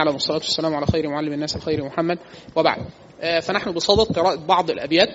على والصلاة والسلام على خير معلم الناس الخير محمد. وبعد. آه، فنحن بصدد قراءة بعض الأبيات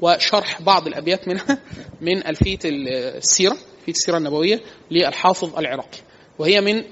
وشرح بعض الأبيات منها من ألفية السيرة في السيرة النبوية للحافظ العراقي. وهي من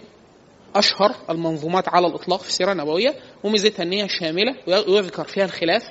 أشهر المنظومات على الإطلاق في السيرة النبوية. وميزتها إن هي شاملة ويذكر فيها الخلاف.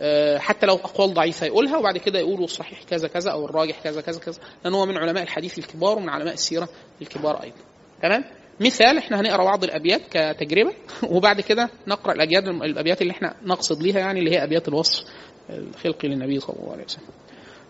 آه، حتى لو أقوال ضعيفة يقولها وبعد كده يقولوا الصحيح كذا كذا أو الراجح كذا كذا كذا لأن هو من علماء الحديث الكبار ومن علماء السيرة الكبار أيضا. تمام؟ مثال إحنا هنقرأ بعض الأبيات كتجربة وبعد كده نقرأ الأبيات الأبيات اللي إحنا نقصد ليها يعني اللي هي أبيات الوصف الخلقي للنبي صلى الله عليه وسلم.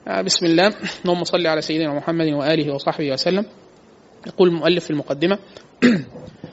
آه، بسم الله اللهم صل على سيدنا محمد وآله وصحبه وسلم. يقول المؤلف في المقدمة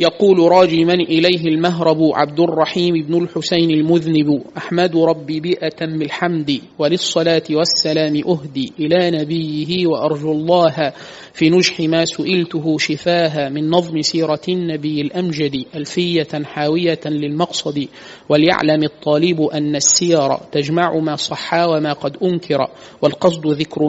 يقول راجي من إليه المهرب عبد الرحيم بن الحسين المذنب أحمد ربي بأتم الحمد وللصلاة والسلام أهدي إلى نبيه وأرجو الله في نجح ما سئلته شفاها من نظم سيرة النبي الأمجد ألفية حاوية للمقصد وليعلم الطالب أن السير تجمع ما صحا وما قد أنكر والقصد ذكر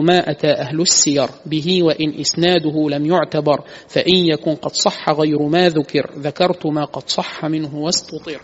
ما أتى أهل السير به وإن إسناده لم يعتبر فإن يكن قد صح غير ما ذكر. ذكرت ما قد صح منه واستطر.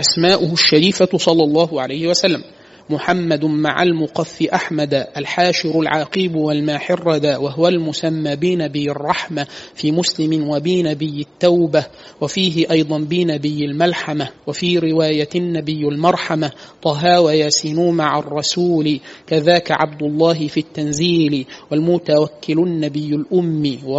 أسماؤه الشريفة صلى الله عليه وسلم. محمد مع المقف أحمد الحاشر العاقب والماحرد وهو المسمى بنبي الرحمة في مسلم وبنبي التوبة وفيه أيضا بنبي الملحمة وفي رواية النبي المرحمة طه وياسين مع الرسول كذاك عبد الله في التنزيل والمتوكل النبي الأمي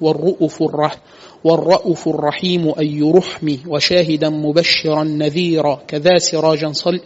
والرؤوف الرحمة والرؤوف الرحيم أي رحم وشاهدا مبشرا نذيرا كذا سراجا صل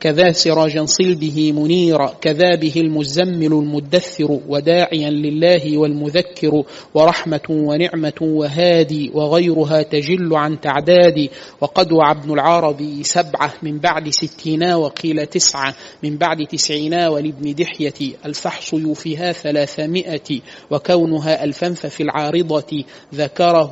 كذا سراجا صل به منيرا كذا به المزمل المدثر وداعيا لله والمذكر ورحمة ونعمة وهادي وغيرها تجل عن تعداد. وقد وعى ابن العربي سبعة من بعد ستين وقيل تسعة من بعد تسعين ولابن دحية. الفحص يوفيها ثلاثمائة وكونها ألفا ففي العارضة. ذكره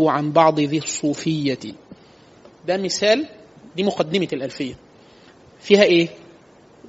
عن بعض ذي الصوفية. ده مثال دي مقدمة الألفية. فيها إيه؟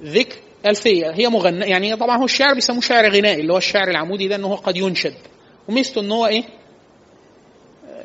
ذكر ألفية. هي مغنى يعني طبعا هو الشعر بيسموه شعر غنائي اللي هو الشعر العمودي ده إن هو قد ينشد. وميزته إن هو إيه؟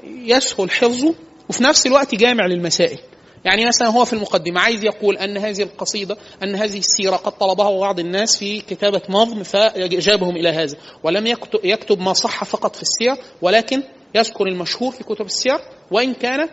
يسهل حفظه وفي نفس الوقت جامع للمسائل. يعني مثلا هو في المقدمة عايز يقول أن هذه القصيدة أن هذه السيرة قد طلبها بعض الناس في كتابة نظم فجابهم إلى هذا. ولم يكتب, ما صح فقط في السير ولكن يذكر المشهور في كتب السير وإن كان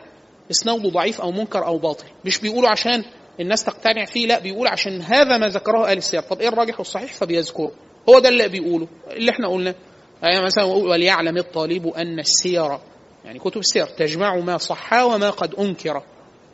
إسناده ضعيف أو منكر أو باطل. مش بيقولوا عشان الناس تقتنع فيه لا بيقول عشان هذا ما ذكره أهل السير. طب إيه الراجح والصحيح فبيذكره. هو ده اللي بيقوله اللي إحنا قلنا. يعني مثلا وليعلم الطالب أن السير يعني كتب السير تجمع ما صح وما قد أنكر.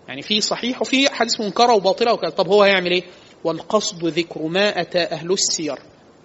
يعني في صحيح وفي حديث منكره وباطله وكذا. طب هو هيعمل إيه؟ والقصد ذكر ما أتى أهل السير.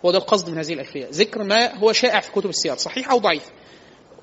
هو ده القصد من هذه الالفيه ذكر ما هو شائع في كتب السير صحيح أو ضعيف؟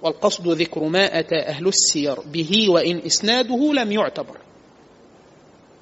والقصد ذكر ما اتى أهل السير به وإن إسناده لم يعتبر.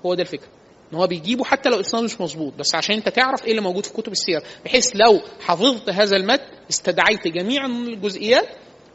هو ده الفكرة. إن هو بيجيبه حتى لو إسناده مش مظبوط بس عشان أنت تعرف إيه اللي موجود في كتب السير بحيث لو حفظت هذا المد استدعيت جميع الجزئيات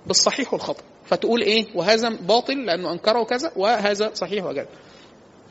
بالصحيح والخطأ. فتقول إيه؟ وهذا باطل لأنه أنكره كذا وهذا صحيح وكذا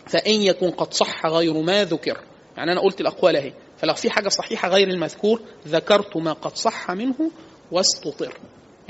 فإن يكون قد صح غير ما ذكر. يعني أنا قلت الأقوال أهي. فلو في حاجة صحيحة غير المذكور ذكرت ما قد صح منه واستطر.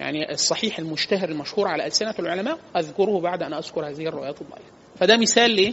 يعني الصحيح المشتهر المشهور على ألسنة العلماء أذكره بعد أن أذكر هذه الروايات الضعيفة. فده مثال ليه؟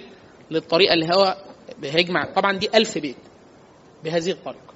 للطريقة اللي هو هيجمع طبعا دي ألف بيت بهذه الطريقة.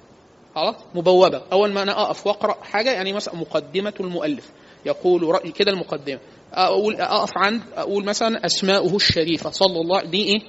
خلاص؟ مبوبة. أول ما أنا أقف وأقرأ حاجة يعني مثلا مقدمة المؤلف. يقول رأي كده المقدمة. أقول أقف عند أقول مثلا أسماؤه الشريفة. صلى الله دي إيه؟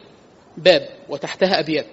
باب وتحتها أبيات.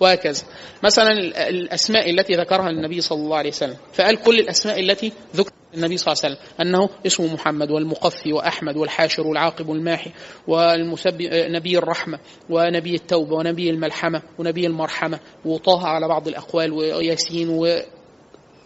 وهكذا. مثلا الأسماء التي ذكرها النبي صلى الله عليه وسلم فقال كل الأسماء التي ذكر النبي صلى الله عليه وسلم أنه اسمه محمد والمقفي وأحمد والحاشر والعاقب والماحي ونبي الرحمة ونبي التوبة ونبي الملحمة ونبي المرحمة وطه على بعض الأقوال وياسين و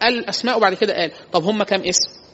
الأسماء وبعد كده قال طب هم كم اسم؟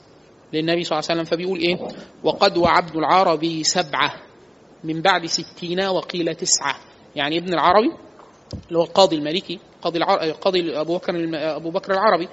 للنبي صلى الله عليه وسلم. فبيقول إيه؟ وقد وعبد العربي سبعة من بعد ستين وقيل تسعة. يعني ابن العربي اللي هو القاضي المالكي قاضي العر... قاضي أبو بكر أبو بكر العربي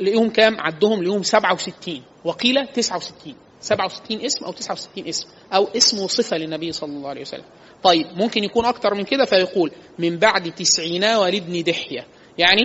لقيهم كام؟ عدهم لقيهم 67 وقيل 69 67 اسم أو 69 اسم أو اسم وصفة للنبي صلى الله عليه وسلم. طيب ممكن يكون أكتر من كده فيقول من بعد تسعين ولابن دحية. يعني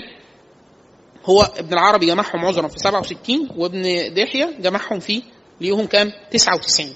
هو ابن العربي جمعهم عذرا في 67 وابن دحية جمعهم في ليهم كام؟ 99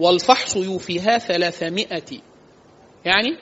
والفحص يوفيها 300 يعني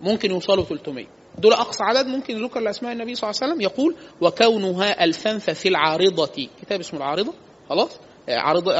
ممكن يوصلوا 300 دول أقصى عدد ممكن ذكر لأسماء النبي صلى الله عليه وسلم. يقول وكونها الفنف في العارضة. كتاب اسمه العارضة. خلاص؟ عارضة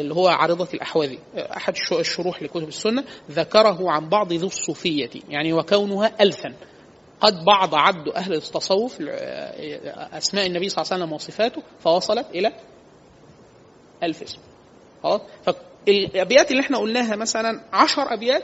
اللي هو عارضة الأحواذي أحد الشروح لكتب السنة. ذكره عن بعض ذو الصوفية. يعني وكونها ألفا. قد بعض عد أهل التصوف أسماء النبي صلى الله عليه وسلم وصفاته فوصلت إلى ألف اسم. خلاص؟ فالأبيات اللي إحنا قلناها مثلا عشر أبيات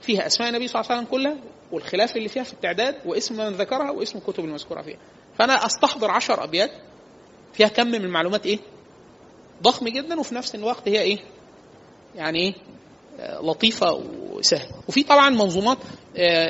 فيها أسماء النبي صلى الله عليه وسلم كلها والخلاف اللي فيها في التعداد واسم من ذكرها واسم الكتب المذكورة فيها. فأنا أستحضر عشر أبيات فيها كم من المعلومات إيه؟ ضخم جدا وفي نفس الوقت هي إيه؟ يعني إيه؟ لطيفة وسهلة. وفي طبعا منظومات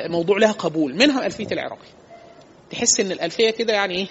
موضوع لها قبول منها ألفية العراقي. تحس إن الألفية كده يعني إيه؟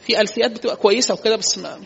في ألفيات بتبقى كويسة وكده بس ما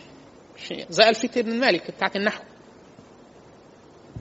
زي ألفية ابن مالك بتاعت النحو.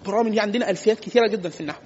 برغم إن عندنا ألفيات كثيرة جدا في النحو.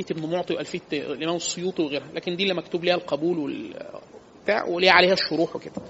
ألفية ابن معطي وألفية الإمام السيوطي وغيرها لكن دي اللي مكتوب ليها القبول والبتاع وليها عليها الشروح وكده.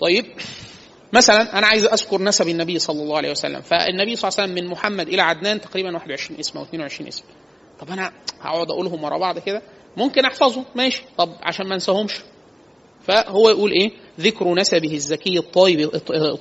طيب مثلا أنا عايز أذكر نسب النبي صلى الله عليه وسلم. فالنبي صلى الله عليه وسلم من محمد إلى عدنان تقريبا 21 اسم أو 22 اسم. طب أنا هقعد أقولهم ورا بعض كده؟ ممكن أحفظهم ماشي. طب عشان ما انساهمش. فهو يقول إيه؟ ذكر نسبه الزكي الطيب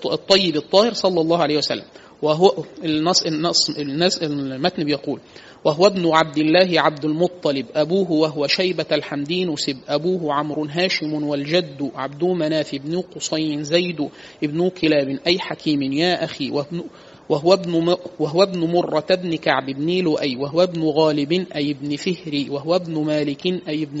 الطيب الطاهر صلى الله عليه وسلم. وهو النص النص النص المتن بيقول وهو ابن عبد الله عبد المطلب أبوه وهو شيبة الحمدين سب أبوه عمرو هاشم والجد عبد مناف بن قصي زيد ابن كلاب أي حكيم يا أخي وابن وهو ابن وهو ابن مرة بن كعب بن لؤي وهو ابن غالب أي ابن فهري وهو ابن مالك أي ابن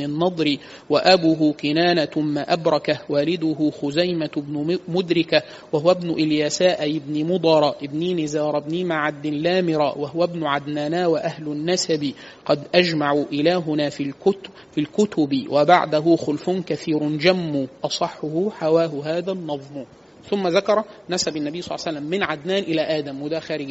النضر وأبوه كنانة ثم أبركة والده خزيمة بن مدركة وهو ابن إلياساء أي ابن مضر ابن نزار بن معد لامرة وهو ابن عدنانا وأهل النسب. قد أجمعوا إلهنا في الكتب في الكتب وبعده خلف كثير جم أصحه حواه هذا النظم. ثم ذكر نسب النبي صلى الله عليه وسلم من عدنان إلى آدم وده خارج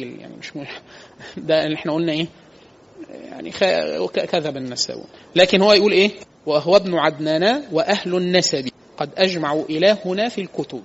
يعني مش م... ده إحنا قلنا إيه؟ يعني. كذب النساوي لكن هو يقول إيه؟ وهو ابن عدنان وأهل النسب قد اجمعوا إلهنا في الكتب.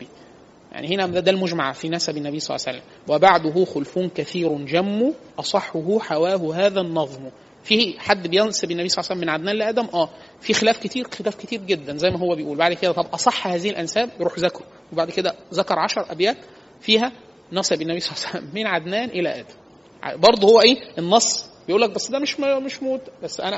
يعني هنا ده المجمع في نسب النبي صلى الله عليه وسلم. وبعده خلف كثير جم أصحه حواه هذا النظم. في حد بينسب النبي صلى الله عليه وسلم من عدنان لآدم؟ آه. في خلاف كتير خلاف كتير جدا زي ما هو بيقول. بعد كده طب أصح هذه الأنساب؟ يروح ذكره. وبعد كده ذكر عشر أبيات فيها نسب النبي صلى الله عليه وسلم من عدنان إلى آدم. برضه هو إيه؟ النص. بيقول لك بس ده مش مش موت. بس أنا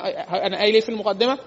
أنا قايل إيه في المقدمة؟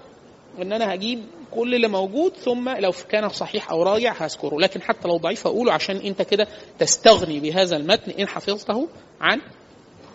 إن أنا هجيب كل اللي موجود ثم لو كان صحيح أو راجع هذكره. لكن حتى لو ضعيف أقوله عشان أنت كده تستغني بهذا المتن إن حفظته عن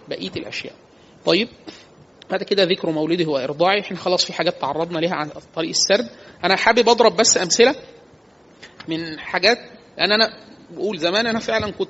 بقية الأشياء. طيب بعد كده ذكر مولده وإرضاعه. إحنا خلاص في حاجات تعرضنا ليها عن طريق السرد. أنا حابب أضرب بس أمثلة من حاجات. لأن أنا بقول زمان أنا فعلا كنت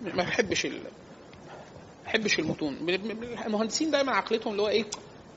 ما بحبش ال... ما بحبش المتون. المهندسين دايما عقلتهم اللي هو إيه؟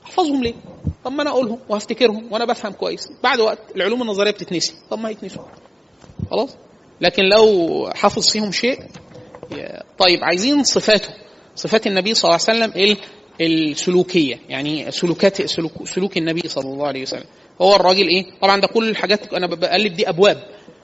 أحفظهم ليه؟ طب ما أنا أقولهم وهفتكرهم وأنا بفهم كويس. بعد وقت العلوم النظرية بتتنسي. طب ما هيتنسوا خلاص؟ لكن لو حافظ فيهم شيء طيب عايزين صفاته. صفات النبي صلى الله عليه وسلم السلوكية يعني سلوكات سلوك, سلوك النبي صلى الله عليه وسلم. هو الراجل إيه؟ طبعا ده كل الحاجات أنا بقلب دي أبواب.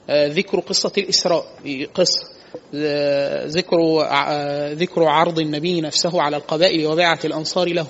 آه ذكر قصة الإسراء قصة. آه ذكر آه ذكر عرض النبي نفسه على القبائل وبيعة الأنصار له.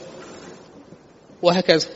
وهكذا.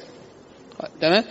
تمام؟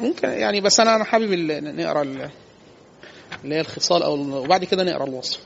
ممكن يعني بس أنا أنا حابب نقرأ اللي هي الخصال أو وبعد كده نقرأ الوصف.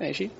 ماشي.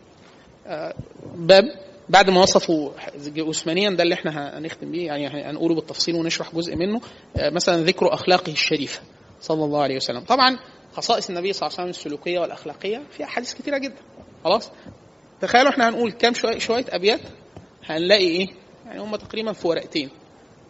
آه باب بعد ما وصفوا عثمانيا ده اللي إحنا هنختم بيه يعني هنقوله بالتفصيل ونشرح جزء منه. آه مثلا ذكر أخلاقه الشريفة صلى الله عليه وسلم. طبعا خصائص النبي صلى الله عليه وسلم السلوكية والأخلاقية في احاديث كثيره جدا. خلاص؟ تخيلوا إحنا هنقول كام شوية شوية أبيات هنلاقي إيه؟ يعني هم تقريبا في ورقتين.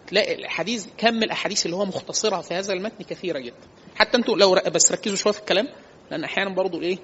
تلاقي الأحاديث كم الأحاديث اللي هو مختصرها في هذا المتن كثيرة جدا. حتى أنتوا لو بس ركزوا شوية في الكلام لأن أحيانا برضو إيه؟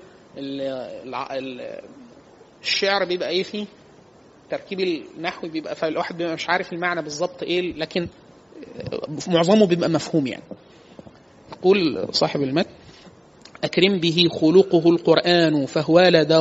الشعر بيبقى إيه فيه؟ تركيب النحوي بيبقى فالواحد بيبقى مش عارف المعنى بالظبط إيه لكن معظمه بيبقى مفهوم يعني. يقول صاحب المتن أكرم به خلقه القرآن فهو لدى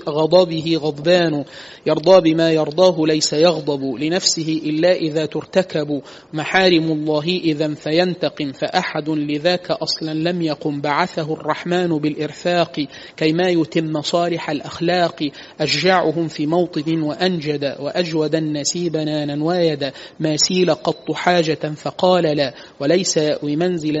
غضبه غضبان يرضى بما يرضاه ليس يغضب لنفسه إلا إذا ترتكب. محارم الله إذا فينتقم فأحد لذاك أصلا لم يقم. بعثه الرحمن بالإرفاق كيما يتم صالح الأخلاق. أشجعهم في موطن وأنجد وأجود الناس بنانا وايدا ما سيل قط حاجة فقال لا وليس يأوي منزلا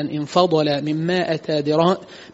إن فضل. مما أتى,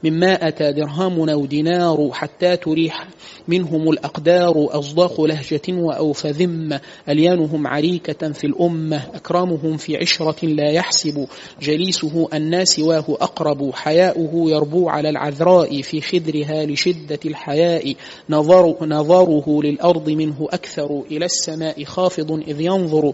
مما أتى درهم أو دينار حتى تريح منهم الأقدار أصداق لهجة وأوفى ذمة. أليانهم عريكة في الأمة أكرمهم في عشرة لا يحسب. جليسه الناس واه أقرب. حياؤه يربو على العذراء في خدرها لشدة الحياء. نظر نظره للأرض منه أكثر. إلى السماء خافض إذ ينظر.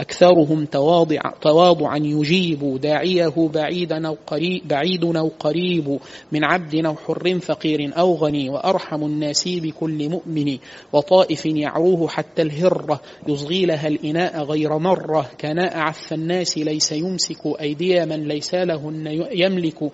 أكثرهم تواضع تواضعا يجيب. داعيه بعيدا أو قريب بعيد أو قريب من عبد أو حر فقير أو غني وأرحم الناس بكل مؤمن وطائف يعروه حتى الهرة يصغي لها الإناء غير مرة كناء عف الناس ليس يمسك أيدي من ليس لهن يملك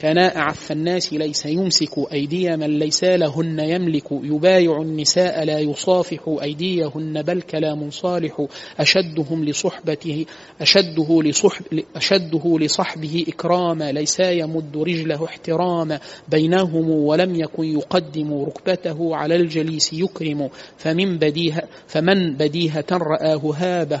كناء عف الناس ليس يمسك أيدي من ليس لهن يملك يبايع النساء لا يصافح أيديهن بل كلام صالح أشدهم لصحبته أشده, لصحب أشده لصحبه إكراما ليس يمد رجله احتراما بينهم ولم يكن يقدم ركبته على الجليس يكرم فمن بديهة فمن بديهة رآه هابه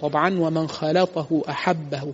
طبعا ومن خالطه أحبه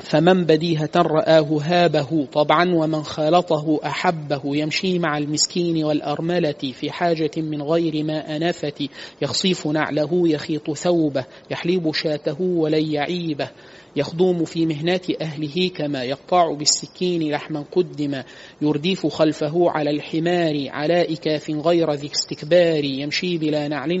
فمن بديهة رآه هابه طبعا ومن خالطه أحبه. يمشي مع المسكين والأرملة في حاجة من غير ما أنفة يخصيف نعله يخيط ثوبه يحليب شاته ولن يعيبه. يخدم في مهنات أهله كما يقطع بالسكين لحما قدما يرديف خلفه على الحمار على إكاف غير ذي استكبار يمشي بلا نعل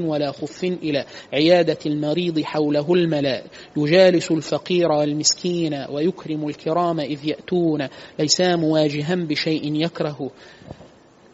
ولا خف إلى عيادة المريض حوله الملاء. يجالس الفقير والمسكين ويكرم الكرام إذ يأتون ليس مواجها بشيء يكره.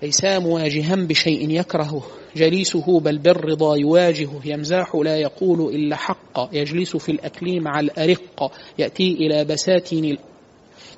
ليس مواجها بشيء يكرهه. جليسه بل بالرضا يواجهه يمزاح لا يقول إلا حق. يجلس في الأكل مع الأرق. يأتي إلى بساتين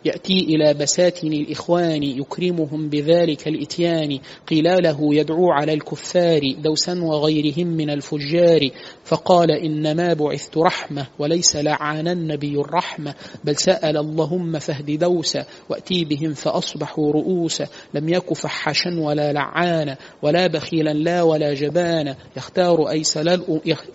يأتي إلى بساتين الإخوان يكرمهم بذلك الإتيان. قيل له يدعو على الكفار دوسا وغيرهم من الفجار. فقال إنما بعثت رحمة وليس لعان النبي الرحمة. بل سأل اللهم فهد دوسا وأتي بهم فأصبحوا رؤوسا لم يك فحشا ولا لعانا ولا بخيلا لا ولا جبانا. يختار أيسر,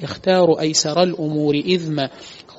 يختار أيسر الأمور إذما.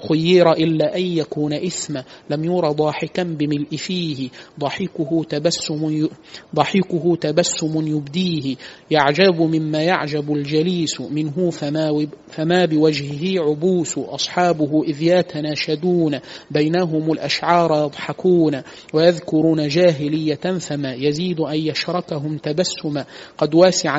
خير إلا أن يكون إثما. لم ير ضاحكا بملء فيه ضحكه تبسم ضحكه تبسم يبديه. يعجب مما يعجب الجليس منه فما فما بوجهه عبوس. أصحابه إذ يتناشدون بينهم الأشعار يضحكون. ويذكرون جاهلية فما يزيد أن يشركهم تبسما. قد واسع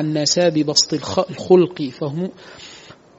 الناس ببسط الخلق فهم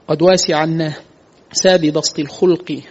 قد واسع الناس بسط الخلق.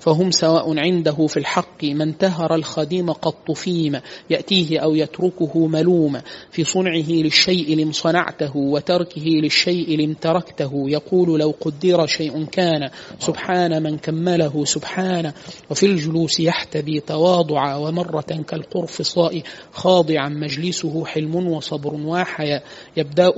فهم سواء عنده في الحق من تهر الخديم قط فيما يأتيه أو يتركه ملوما في صنعه للشيء لم صنعته وتركه للشيء لم تركته. يقول لو قدر شيء كان سبحان من كمله سبحانه وفي الجلوس يحتبي تواضعا ومرة كالقرفصاء خاضعا مجلسه حلم وصبر واحيا. يبدأ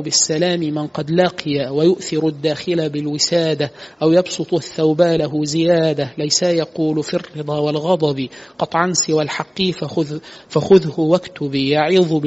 بالسلام من قد لقي ويؤثر الداخل بالوسادة أو يبسط الثوب له زيادة. ليس يقول في الرضا والغضب قطعا سوى الحق فخذ فخذه واكتب يعظ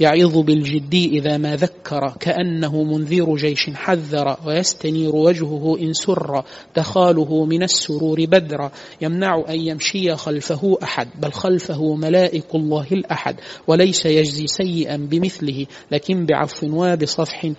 يعظ بالجد إذا ما ذكر كأنه منذر جيش حذر ويستنير وجهه إن سر تخاله من السرور بدرا يمنع أن يمشي خلفه أحد بل خلفه ملائك الله الأحد وليس يجزي سيئا بمثله لكن بعفو وبصفح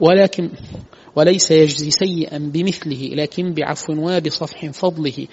ولكن وليس يجزي سيئا بمثله لكن بعفو وبصفح فضله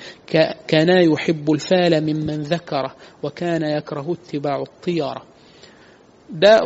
كان يحب الفال ممن ذكره وكان يكره اتباع الطيرة ده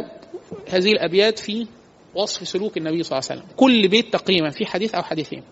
هذه الأبيات في وصف سلوك النبي صلى الله عليه وسلم. كل بيت تقريبا في حديث أو حديثين.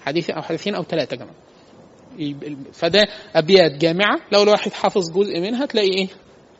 حديث أو حديثين أو ثلاثة كمان. فده أبيات جامعة. لو الواحد حافظ جزء منها تلاقي إيه؟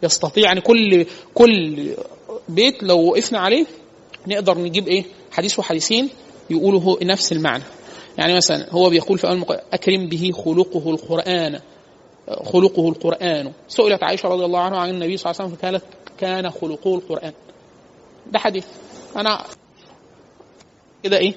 يستطيع يعني كل كل بيت لو وقفنا عليه نقدر نجيب إيه؟ حديث وحديثين. يقولوا نفس المعنى. يعني مثلا هو بيقول في أول أكرم به خلقه القرآن. خلقه القرآن. سئلت عائشة رضي الله عنها عن النبي صلى الله عليه وسلم فقالت كان خلقه القرآن. ده حديث. أنا كده إيه؟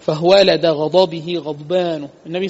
فهو لدى غضبه غضبان النبي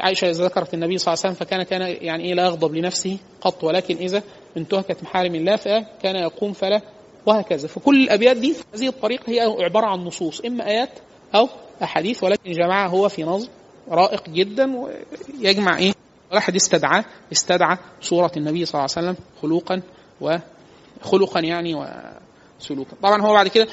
عائشة ذكرت النبي صلى الله عليه وسلم فكان كان يعني إيه لا يغضب لنفسه قط ولكن إذا انتهكت محارم الله فكان يقوم فلا وهكذا. فكل الأبيات دي هذه الطريقة هي عبارة عن نصوص إما آيات أو أحاديث ولكن جمعها هو في نظم رائق جدا ويجمع إيه؟ واحد استدعى استدعى صورة النبي صلى الله عليه وسلم خلوقا وخلقا يعني وسلوكا. طبعا هو بعد كده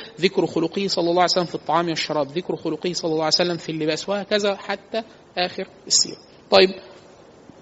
ذكر خلقه صلى الله عليه وسلم في الطعام والشراب ذكر خلقه صلى الله عليه وسلم في اللباس وهكذا حتى آخر السيرة. طيب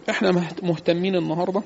إحنا مهتمين النهارده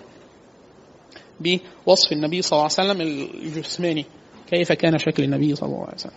بوصف النبي صلى الله عليه وسلم الجسماني كيف كان شكل النبي صلى الله عليه وسلم.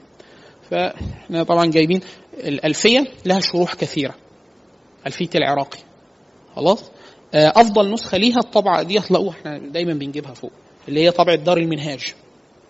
فاحنا طبعا جايبين الألفية لها شروح كثيرة. ألفية العراقي. خلاص؟ أفضل نسخة ليها الطبعة دي هتلاقوها إحنا دايما بنجيبها فوق. اللي هي طبعة دار المنهاج.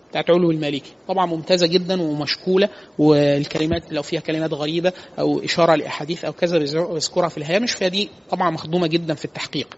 بتاعت علو المالكي طبعا ممتازة جدا ومشكولة. والكلمات لو فيها كلمات غريبة أو إشارة لأحاديث أو كذا بيذكرها في الهامش فدي طبعا مخدومة جدا في التحقيق.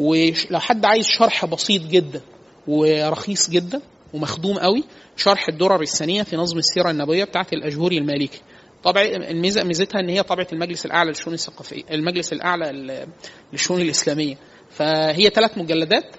ولو حد عايز شرح بسيط جدا ورخيص جدا ومخدوم قوي شرح الدرر الثانية في نظم السيرة النبوية بتاعت الأجهوري المالكي. طبع الميزه ميزتها إن هي طبعه المجلس الأعلى للشؤون الثقافيه المجلس الأعلى للشؤون الإسلامية. فهي ثلاث مجلدات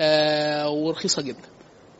آه ورخيصة جدا.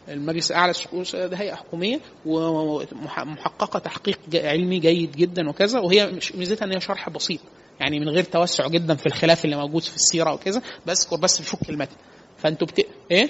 المجلس الأعلى ده هيئة حكومية ومحققة تحقيق علمي جيد جدا وكذا وهي ميزتها إن هي شرح بسيط. يعني من غير توسع جدا في الخلاف اللي موجود في السيرة وكذا بذكر بس بفك المتن. فانتوا بت... إيه؟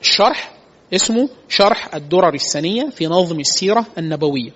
الشرح اسمه شرح الدرر الثانية في نظم السيرة النبوية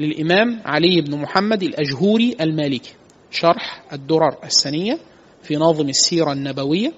للإمام علي بن محمد الأجهوري المالكي. شرح الدرر الثانية في نظم السيرة النبوية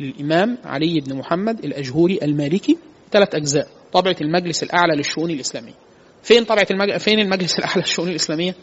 للإمام علي بن محمد الأجهوري المالكي. ثلاث أجزاء. طبعه المجلس الأعلى للشؤون الإسلامية. فين طبعه المج... فين المجلس الأعلى للشؤون الإسلامية؟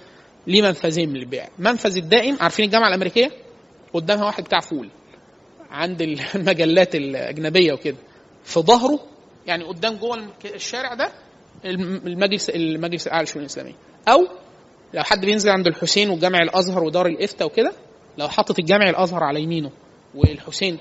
ليه منفذين للبيع. منفذ الدائم عارفين الجامعة الأمريكية؟ قدامها واحد بتاع فول. عند المجلات الأجنبية وكده. في ظهره يعني قدام جوه الشارع ده المجلس المجلس الأعلى للشؤون الإسلامية. أو لو حد بينزل عند الحسين وجامع الأزهر ودار الإفتاء وكده لو حطت الجامع الأزهر على يمينه والحسين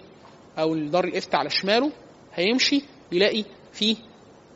أو دار الإفتاء على شماله هيمشي يلاقي فيه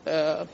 آآ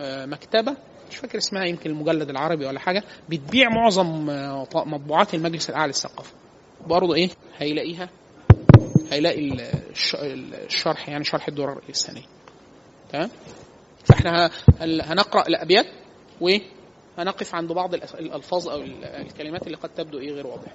آآ مكتبة مش فاكر اسمها يمكن المجلد العربي ولا حاجة بتبيع معظم مطبوعات المجلس الأعلى للثقافة. برضه إيه؟ هيلاقيها هيلاقي الشرح يعني شرح الدرر الثانية تمام؟ فإحنا هنقرأ الأبيات وهنقف عند بعض الألفاظ أو الكلمات اللي قد تبدو إيه غير واضحة.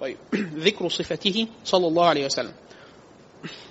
طيب ذكر صفته صلى الله عليه وسلم.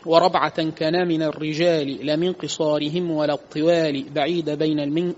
وربعة كان من الرجال لا من قصارهم ولا الطوال. بعيد بين المن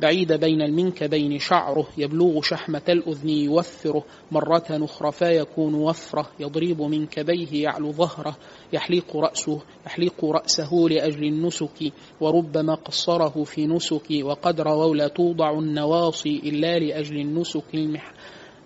بعيد بين المنكبين. شعره يبلغ شحمة الأذن يوفره. مرة أخرى فيكون وفرة. يضرب منكبيه يعلو ظهره. يحليق رأسه يحليق رأسه لأجل النسك. وربما قصره في نسك. وقد رووا لا توضع النواصي إلا لأجل النسك المح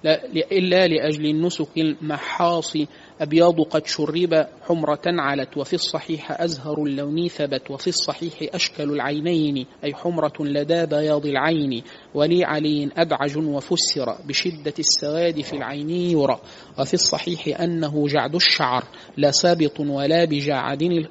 لا إلا لأجل النسك المحاص أبياض قد شرب حمرة علت وفي الصحيح أزهر اللون ثبت وفي الصحيح أشكل العينين أي حمرة لدى بياض العين. ولي علي أدعج وفسر بشدة السواد في العين يرى. وفي الصحيح أنه جعد الشعر لا سابط ولا بجعد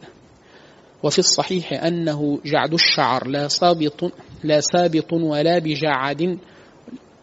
وفي الصحيح أنه جعد الشعر لا سابط لا سابط ولا بجعد.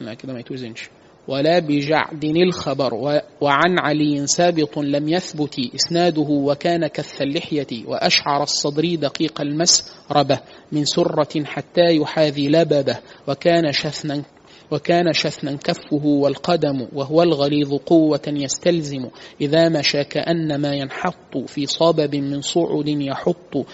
لا كده ما يتوزنش. ولا بجعد الخبر وعن علي سابط لم يثبت إسناده وكان كث اللحية وأشعر الصدر دقيق المسربة من سرة حتى يحاذي لببه وكان شثنا وكان شثنا كفه والقدم وهو الغليظ قوة يستلزم إذا مشى كأنما ينحط في صابب من صعد يحط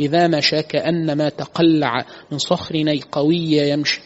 إذا مشى كأنما تقلع من صخر قوي يمشي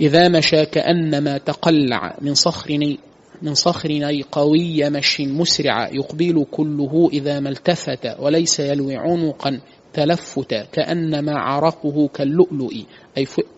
إذا مشى كأنما تقلع من صخر من صخر قوي مشي مسرع يقبل كله إذا ما التفت وليس يلوي عنقا تلفتا كأنما عرقه كاللؤلؤ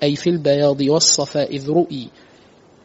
أي في البياض والصفا إذ رؤي.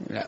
لا.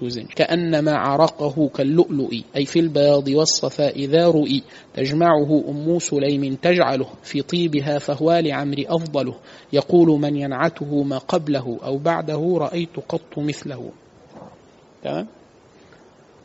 توزن كأنما عرقه كاللؤلؤ أي في البياض والصفا إذا رؤي. تجمعه أم سليم تجعله في طيبها فهو لعمر أفضله. يقول من ينعته ما قبله أو بعده رأيت قط مثله. تمام؟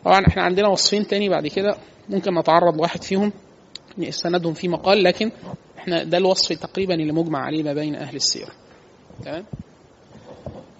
طبعا إحنا عندنا وصفين تاني بعد كده. ممكن نتعرض لواحد فيهم سندهم في مقال لكن إحنا ده الوصف تقريبا اللي مجمع عليه ما بين أهل السيرة. تمام؟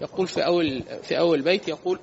يقول في أول في أول بيت يقول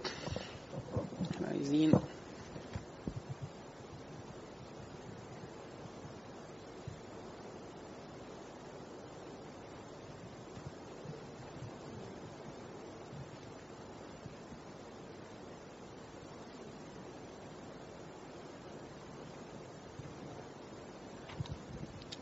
إحنا عايزين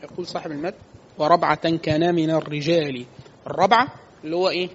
يقول صاحب المد وربعة كان من الرجال. الربعة اللي هو إيه؟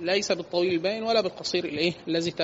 ليس بالطويل الباين ولا بالقصير الايه الذي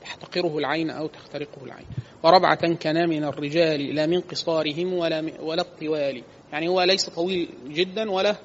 تحتقره العين أو تخترقه العين. وربعة كان من الرجال لا من قصارهم ولا ولا الطوال. يعني هو ليس طويل جدا ولا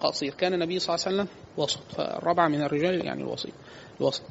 قصير. كان النبي صلى الله عليه وسلم وسط. فالربعة من الرجال يعني الوسط الوسط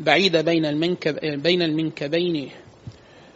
بعيدة بين المنكب بين المنكبين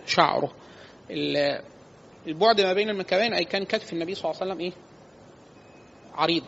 شعره. البعد ما بين المنكبين أي كان كتف النبي صلى الله عليه وسلم إيه؟ عريض.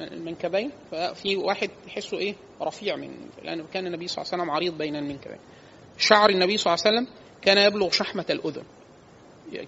المنكبين ففي واحد تحسه إيه؟ رفيع من لأن كان النبي صلى الله عليه وسلم عريض بين المنكبين. شعر النبي صلى الله عليه وسلم كان يبلغ شحمة الأذن.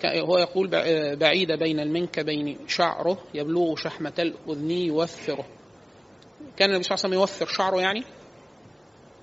هو يقول بعيد بين المنكبين شعره يبلغ شحمة الأذن يوفره. كان النبي صلى الله عليه وسلم يوفر شعره يعني؟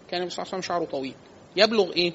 كان النبي صلى الله عليه وسلم شعره طويل. يبلغ إيه؟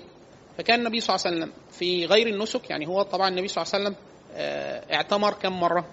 فكان النبي صلى الله عليه وسلم في غير النسك يعني هو طبعا النبي صلى الله عليه وسلم آه، اعتمر كم مرة؟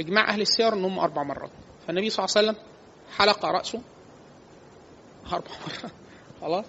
إجماع أهل السير أنهم أربع مرات. فالنبي صلى الله عليه وسلم حلق رأسه أربع مرات. خلاص؟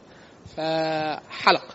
فحلق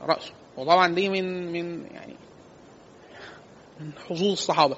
رأسه. وطبعا دي من من يعني من حظوظ الصحابة.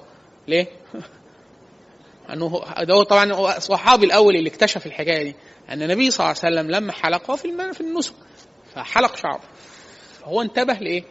ليه؟ أنه ده هو طبعا الصحابي الأول اللي اكتشف الحكاية دي. أن النبي صلى الله عليه وسلم لما حلق هو في في النسك. فحلق شعره. هو انتبه لإيه؟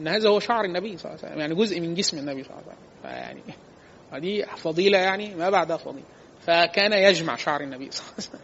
إن هذا هو شعر النبي صلى الله عليه وسلم. يعني جزء من جسم النبي صلى الله عليه وسلم. فيعني ودي فضيلة يعني ما بعدها فضيلة. فكان يجمع شعر النبي صلى الله عليه وسلم.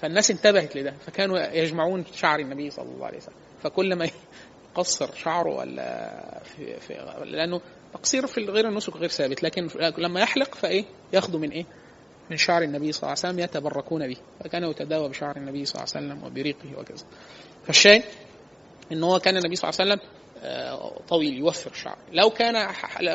فالناس انتبهت لده فكانوا يجمعون شعر النبي صلى الله عليه وسلم. فكل ما يقصر شعره ولا في, في لأنه تقصير في غير النسك غير ثابت لكن لما يحلق فإيه؟ ياخذوا من إيه؟ من شعر النبي صلى الله عليه وسلم يتبركون به. فكان يتداوى بشعر النبي صلى الله عليه وسلم وبريقه وكذا. فالشاهد إن هو كان النبي صلى الله عليه وسلم آه، طويل يوفر الشعر لو كان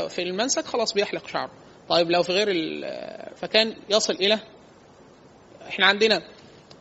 في المنسك خلاص بيحلق شعره. طيب لو في غير فكان يصل إلى إحنا عندنا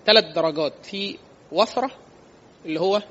ثلاث درجات. في وفرة اللي هو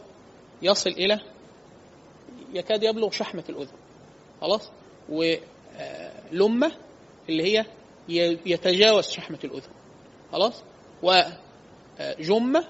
يصل إلى يكاد يبلغ شحمة الأذن. خلاص؟ ولمه اللي هي يتجاوز شحمة الأذن. خلاص؟ وجمه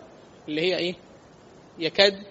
اللي هي إيه؟ يكاد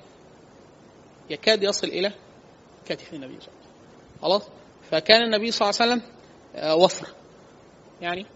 يكاد يصل إلى كتف النبي صلى الله عليه وسلم. خلاص؟ فكان النبي صلى الله عليه وسلم آه، وفر. يعني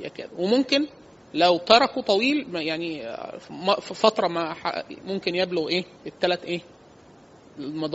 يكاد وممكن لو تركوا طويل يعني آه، في فترة ما ممكن يبلغ إيه؟ الثلاث إيه؟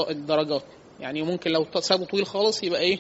الدرجات. يعني ممكن لو سابه طويل خالص يبقى إيه؟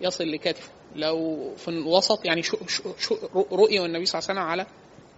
يصل لكتفه. لو في الوسط يعني شو شو رؤية النبي صلى الله عليه وسلم على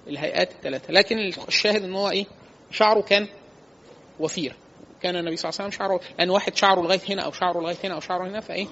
الهيئات الثلاثة لكن الشاهد إن هو إيه؟ شعره كان وفير كان النبي صلى الله عليه وسلم شعره لأن واحد شعره لغاية هنا أو شعره لغاية هنا أو شعره هنا فإيه؟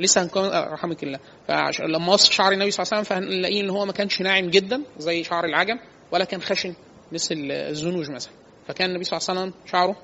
لسه هنكون آه، رحمك الله. فلما وصف شعر النبي صلى الله عليه وسلم فهنلاقيه إن هو ما كانش ناعم جدا زي شعر العجم ولا كان خشن مثل الزنوج مثلا. فكان النبي صلى الله عليه وسلم شعره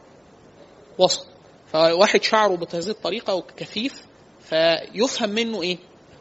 وسط. فواحد شعره بهذه الطريقة وكثيف فيفهم منه إيه؟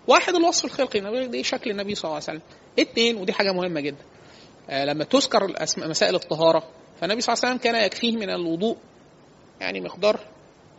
واحد الوصف الخلقي دي شكل النبي صلى الله عليه وسلم. اثنين ودي حاجة مهمة جدا. آه لما تذكر مسائل الطهارة فالنبي صلى الله عليه وسلم كان يكفيه من الوضوء يعني مقدار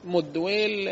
مد وال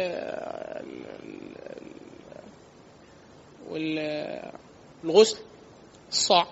والغسل الصاع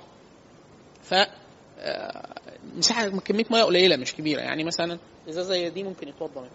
ف مساحة كمية ميه قليلة مش كبيرة. يعني مثلا إزازة زي دي ممكن يتوضا منها.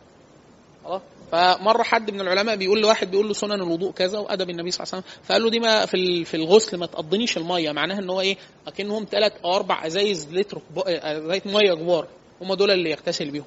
خلاص؟ فمرة حد من العلماء بيقول لواحد بيقول له سنن الوضوء كذا وأدب النبي صلى الله عليه وسلم. فقال له دي ما في في الغسل ما تقضنيش الميه معناها إن هو إيه؟ أكنهم ثلاث أو أربع أزايز لتر أزايز ميه كبار. هم دول اللي يغتسل بيهم.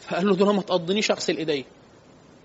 فقال له دول ما تقضنيش أغسل إيدي.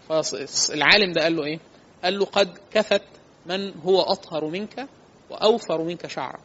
فالعالم ده قال له إيه؟ قال له قد كفت من هو أطهر منك وأوفر منك شعرا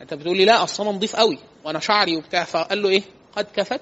أنت بتقول لي لا أصل أنا نضيف قوي وأنا شعري وبتاع فقال له إيه؟ قد كفت.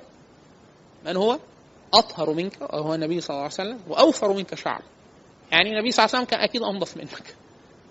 من هو؟ أطهر منك وهو النبي صلى الله عليه وسلم وأوفر منك شعرا يعني النبي صلى الله عليه وسلم كان أكيد انظف منك.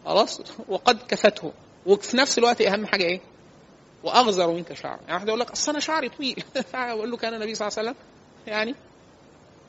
خلاص؟ وقد كفته. وفي نفس الوقت أهم حاجة إيه؟ وأغزر منك شعرا يعني واحد يقول لك أصل أنا شعري طويل. أقول له كان النبي صلى الله عليه وسلم يعني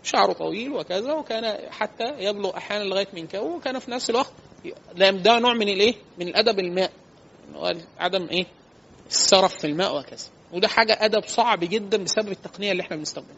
شعره طويل وكذا وكان حتى يبلغ أحيانا لغاية منكبه وكان في نفس الوقت ده نوع من الإيه؟ من الأدب الماء عدم إيه؟ السرف في الماء وكذا وده حاجة أدب صعب جدا بسبب التقنية اللي إحنا بنستخدمها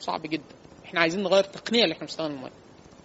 صعب جدا إحنا عايزين نغير التقنية اللي إحنا بنستخدمها المية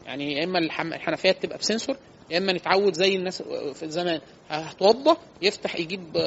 يعني يا إما الحنفيات تبقى بسنسور يا إما نتعود زي الناس في زمان هتوضى يفتح يجيب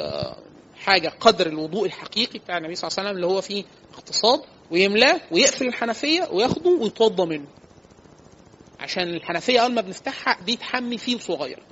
حاجة قدر الوضوء الحقيقي بتاع النبي صلى الله عليه وسلم اللي هو فيه اقتصاد ويملاه ويقفل الحنفية وياخده ويتوضى منه. عشان الحنفية أول ما بنفتحها بيتحمي فيه صغير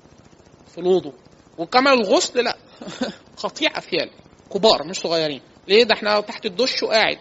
في الوضوء. وكمان الغسل لا قطيع أفيال كبار مش صغيرين. ليه؟ ده إحنا تحت الدش وقاعد.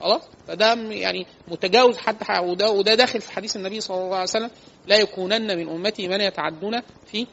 خلاص؟ فده يعني متجاوز حتى وده وده داخل في حديث النبي صلى الله عليه وسلم لا يكونن من أمتي من يتعدون في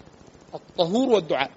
الطهور والدعاء.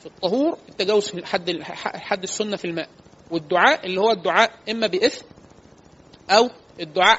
في الطهور التجاوز حد حد السنة في الماء. والدعاء اللي هو الدعاء إما بإثم أو الدعاء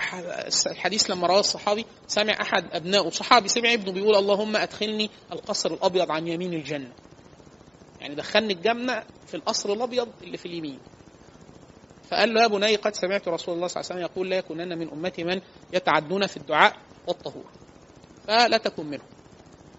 الحديث لما رواه الصحابي سمع أحد ابنائه صحابي سمع ابنه بيقول اللهم أدخلني القصر الأبيض عن يمين الجنة. يعني دخلني الجنة في القصر الأبيض اللي في اليمين. فقال له يا بني قد سمعت رسول الله صلى الله عليه وسلم يقول لا يكونن من أمتي من يتعدون في الدعاء والطهور. فلا تكن منهم.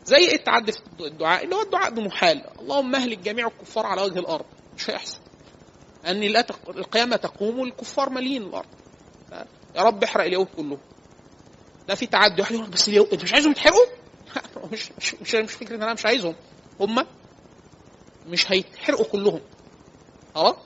زي التعدي في الدعاء اللي هو الدعاء بمحال. اللهم أهلك جميع الكفار على وجه الأرض. مش هيحصل. ان لا القيامة تقوم والكفار مالين الأرض يا رب احرق اليهود كلهم ده في تعدي واحد يقول بس اليهود انت مش عايزهم يتحرقوا؟ مش مش مش, فكرة إن أنا مش عايزهم هم مش هيتحرقوا كلهم خلاص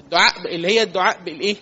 الدعاء اللي هي الدعاء بالإيه؟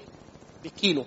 بالكيلو.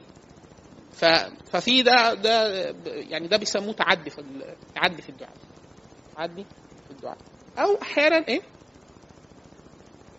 ففي ده ده يعني ده بيسموه تعدي في تعدي في الدعاء تعدي في الدعاء أو أحيانا إيه؟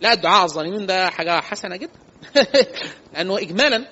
لا الدعاء على الظالمين ده حاجة حسنة جدا. لأنه اجمالا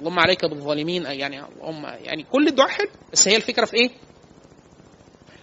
اللهم عليك بالظالمين يعني اللهم يعني كل الدعاء حلو بس هي الفكرة في إيه؟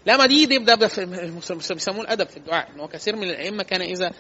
لا ما دي دي ده بيسموه الأدب في الدعاء إن هو كثير من الأئمة كان إذا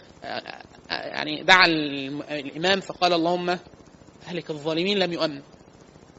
يعني دعا الإمام فقال اللهم أهلك الظالمين لم يؤمن.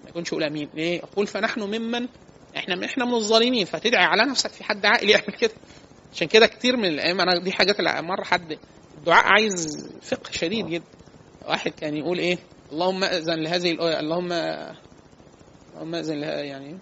ما يكونش يقول آمين. ليه؟ يقول فنحن ممن؟ إحنا إحنا من الظالمين فتدعي على نفسك في حد عاقل يعمل كده. عشان كده كتير من الأئمة أنا دي حاجات مرة حد الدعاء عايز فقه شديد جدا. واحد كان يقول إيه؟ اللهم أذن لهذه اللهم اللهم أذن لها يعني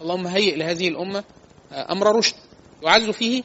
اللهم هيئ لهذه الأمة أمر رشد. يعز فيه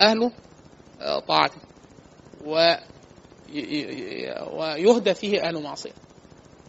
أهل طاعته. و ويهدى فيه أهل معصية.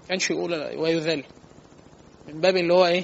كانش يقول ويذل. من باب اللي هو إيه؟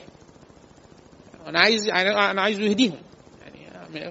أنا عايز أنا عايز يهديهم.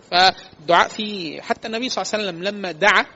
فالدعاء فيه حتى النبي صلى الله عليه وسلم لما دعا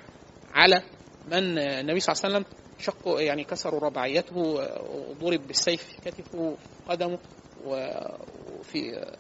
على من النبي صلى الله عليه وسلم شقوا يعني كسروا رباعيته وضرب بالسيف في كتفه قدمه وفي في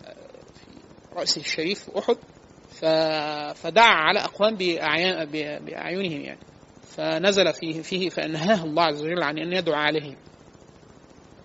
رأسه الشريف أحد. فدعا على أقوام بأعينهم يعني. فنزل فيه فيه فأنهاه الله عز وجل عن أن يدعو عليهم.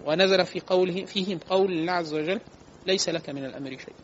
ونزل في قوله فيهم قول الله عز وجل ليس لك من الأمر شيء.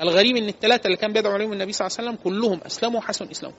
الغريب إن الثلاثه اللي كان بيدعو عليهم النبي صلى الله عليه وسلم كلهم أسلموا وحسن إسلامهم.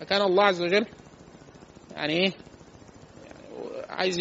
فكان الله عز وجل يعني إيه؟ عايز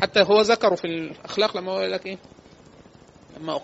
حتى هو ذكره في الأخلاق لما هو لك إيه؟ لما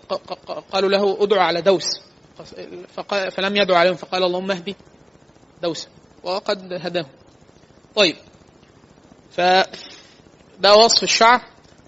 قالوا له ادعو على دوس. فلم يدعو عليهم فقال اللهم اهدي دوسا وقد هداه طيب. ف ده وصف الشعر.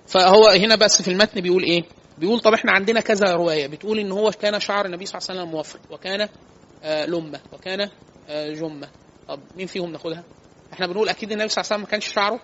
فهو هنا بس في المتن بيقول إيه؟ بيقول طب إحنا عندنا كذا رواية. بتقول إن هو كان شعر النبي صلى الله عليه وسلم موفر وكان آه لمة وكان آه جمة. طب مين فيهم ناخدها؟ إحنا بنقول أكيد النبي صلى الله عليه وسلم ما كانش شعره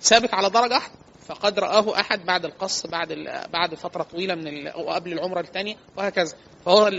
ثابت على درجة فقد رآه أحد بعد القص بعد بعد فترة طويلة من. أو قبل العمرة الثانية وهكذا. فهو.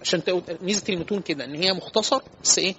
عشان ميزة المتون كده إن هي مختصر بس إيه؟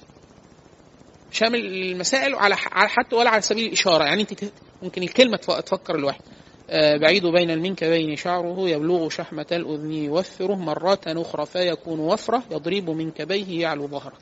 شامل المسائل على حتى ولا على سبيل الإشارة. يعني أنت ممكن الكلمة تفكر الواحد بعيد بين المنكبين شعره يبلغ شحمة الأذن يوفره مرة أخرى فيكون وفرة يضرب منكبيه يعلو ظهره.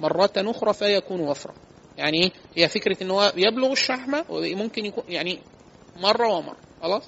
مرة أخرى فيكون وفرة. يعني إيه هي فكرة إن هو يبلغ الشحمة وممكن يكون يعني مرة ومرة. خلاص؟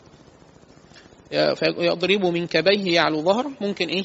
فيضرب من كبيه يعلو ظهره ممكن إيه؟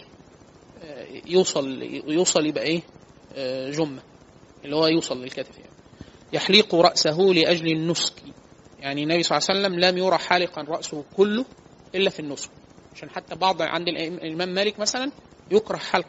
يوصل يوصل يبقى إيه؟ جمة. اللي هو يوصل للكتف يعني. يحلق رأسه لأجل النسك. يعني النبي صلى الله عليه وسلم لم يرى حالقا رأسه كله إلا في النسك عشان حتى بعض عند الإمام مالك مثلا يكره حلق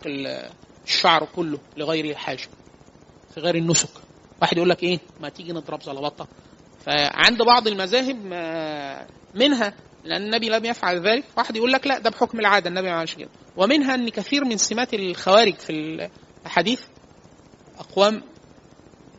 الشعر كله لغير الحاجة في غير النسك. واحد يقول لك إيه؟ ما تيجي نضرب زلبطة. فعند بعض المذاهب ما- منها لأن النبي لم يفعل ذلك واحد يقول لك لا ده بحكم العادة النبي ما عملش كده. ومنها إن كثير من سمات الخوارج في الاحاديث أقوام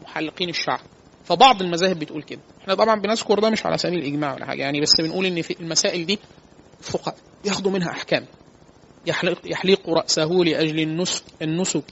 محلقين الشعر. فبعض المذاهب بتقول كده. إحنا طبعا بنذكر ده مش على سبيل الإجماع ولا حاجة. يعني بس بنقول إن في المسائل دي فقهاء ياخدوا منها أحكام. يحلق, يحلق رأسه لأجل النسك النسك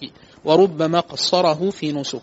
وربما قصره في نسك.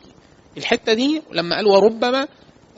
الحتة دي لما قال وربما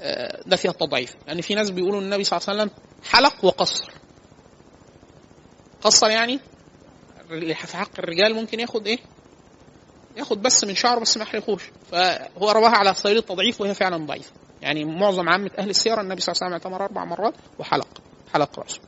آه، ده فيها تضعيف. لأن في ناس بيقولوا النبي صلى الله عليه وسلم حلق وقصر. قصر يعني؟ في حق الرجال ممكن ياخد إيه؟ ياخد بس من شعره بس ما يحلقوش فهو رواها على سبيل التضعيف وهي فعلا ضعيفة. يعني معظم عامة أهل السيرة النبي صلى الله عليه وسلم اعتمر أربع مرات وحلق. حلق رأسه.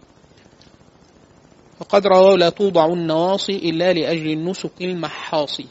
فقد رواه لا توضع النواصي إلا لأجل النسك المحاصي.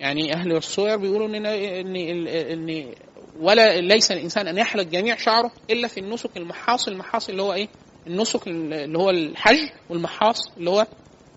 يعني أهل السير بيقولوا ان ان ان ولا ليس الإنسان أن يحلق جميع شعره إلا في النسك المحاصي. المحاصي اللي هو إيه؟ النسك اللي هو الحج والمحاص اللي هو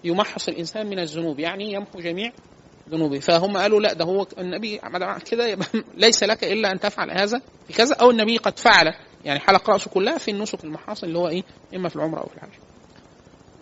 يمحص الإنسان من الذنوب. يعني يمحو جميع ذنوبه. فهم قالوا لا ده هو النبي كده يبقى ليس لك إلا أن تفعل هذا في كذا أو النبي قد فعل. يعني حلق رأسه كلها في النسك المحاصل اللي هو إيه؟ إما في العمرة أو في الحج.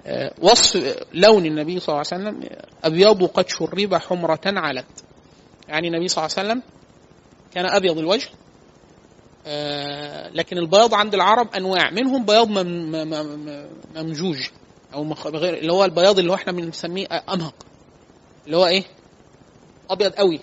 آه، وصف لون النبي صلى الله عليه وسلم أبيض قد شرب حمرة علت. يعني النبي صلى الله عليه وسلم كان أبيض الوجه. آه، لكن البياض عند العرب أنواع. منهم بياض مم- مم- مم- ممجوج أو غير اللي هو البياض اللي هو إحنا بنسميه أمهق. اللي هو إيه؟ أبيض قوي.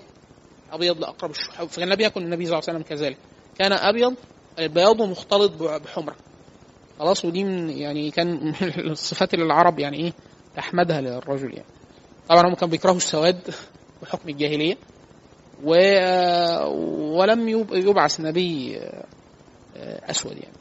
أبيض لاقرب الشح فكان النبي يكن النبي صلى الله عليه وسلم كذلك. كان أبيض بياضه مختلط بحمرة. خلاص ودي من يعني كان من الصفات اللي العرب يعني إيه تحمدها للرجل يعني. طبعا هم كانوا بيكرهوا السواد بحكم الجاهلية. و... ولم يب- يبعث نبي أسود يعني.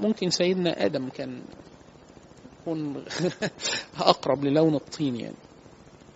ممكن سيدنا آدم كان يكون أقرب للون الطين يعني.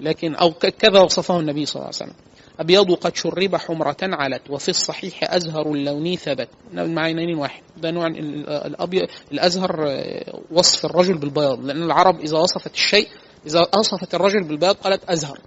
لكن ك- كذا وصفه النبي صلى الله عليه وسلم. أبيض قد شرب حمرة علت وفي الصحيح أزهر اللون ثبت. المعنيين واحد. ده نوع ال- الابيض الأزهر آه، وصف الرجل بالبياض. لأن العرب إذا وصفت الشيء إذا وصفت الرجل بالبياض قالت أزهر.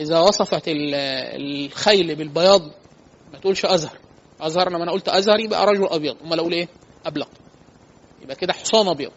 إذا وصفت ال- الخيل بالبياض ما تقولش أزهر. أزهر لما أنا قلت أزهر يبقى رجل أبيض. أمال أقول إيه؟ ابلق يبقى كده حصان أبيض.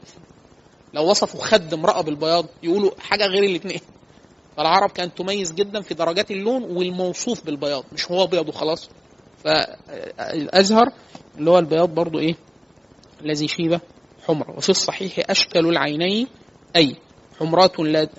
لو وصفوا خد امرأة بالبياض يقولوا حاجة غير الاثنين فالعرب كانت تميز جدا في درجات اللون والموصوف بالبياض. مش هو أبيض وخلاص. فالأزهر اللي هو البياض برضو إيه؟ الذي شيبه حمرة. وفي الصحيح أشكل العينين أي حمرات لا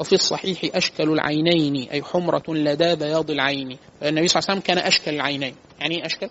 وفي الصحيح أشكل العينين أي حمرة لدى بياض العين. النبي صلى الله عليه وسلم كان أشكل العينين. يعني إيه أشكل؟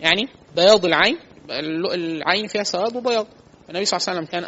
يعني بياض العين. العين فيها سواد وبياض. النبي صلى الله عليه وسلم كان.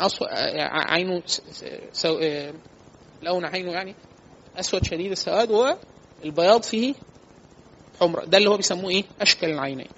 عينه. لون عينه يعني أسود شديد السواد والبياض فيه حمرة. ده اللي هو بيسموه إيه؟ اشكل العينين.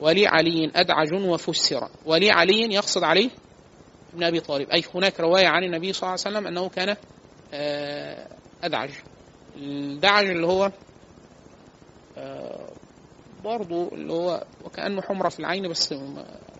ولي علي أدعج وفسر. ولي علي يقصد عليه ابن أبي طالب. أي هناك رواية عن النبي صلى الله عليه وسلم أنه كان آه، أدعج. الدعج اللي هو آه، برضه اللي هو وكأنه حمرة في العين بس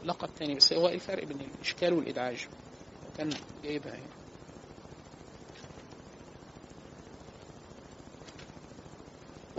لقب تاني بس هو إيه الفرق بين الإشكال والإدعاج؟ وكان جايبها هنا.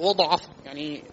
وضعف. يعني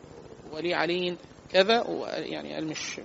ولي علي كذا يعني قال مش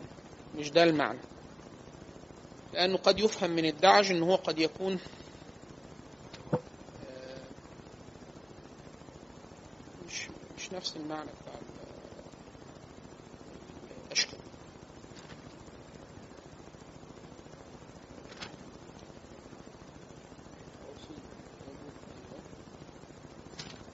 مش ده المعنى. لأنه قد يفهم من الدعج إن هو قد يكون آه، مش مش نفس المعنى بتاع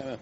تمام.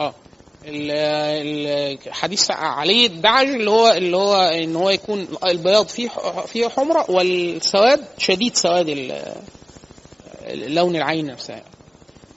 آه. ال- ال- الحديث عليه الدعج اللي هو اللي هو إن هو يكون البياض فيه فيه حمرة والسواد شديد سواد لون العين نفسها.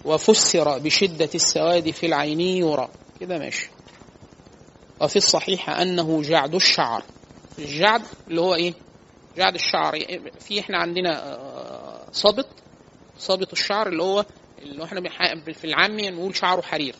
وفسر بشدة السواد في العين يرى. كده ماشي. وفي الصحيح أنه جعد الشعر. الجعد اللي هو إيه؟ جعد الشعر. في إحنا عندنا آه، صبط صابط الشعر اللي هو اللي إحنا في العامي نقول شعره حرير.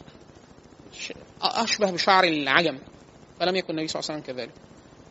أشبه بشعر العجم فلم يكن النبي صلى الله عليه وسلم كذلك.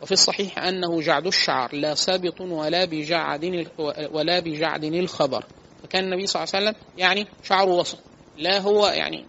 وفي الصحيح أنه جعد الشعر لا سابط ولا بجعد ولا بجعد الخبر. فكان النبي صلى الله عليه وسلم يعني شعره وسط لا هو يعني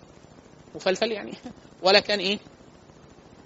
مفلفل يعني ولا كان إيه؟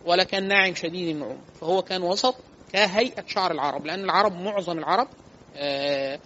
ولا كان ناعم شديد النعوم فهو كان وسط كهيئة شعر العرب لأن العرب معظم العرب آه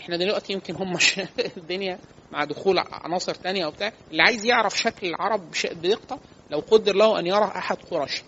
إحنا دلوقتي يمكن هم الدنيا مع دخول عناصر تانية وبتاع اللي عايز يعرف شكل العرب بدقة لو قدر له أن يرى أحد قرش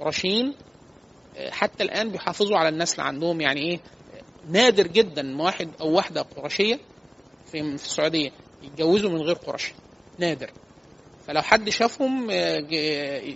قرشيين حتى الآن بيحافظوا على النسل عندهم يعني إيه نادر جدا واحد أو واحدة قرشيه في السعودية يتجوزوا من غير قرش نادر. فلو حد شافهم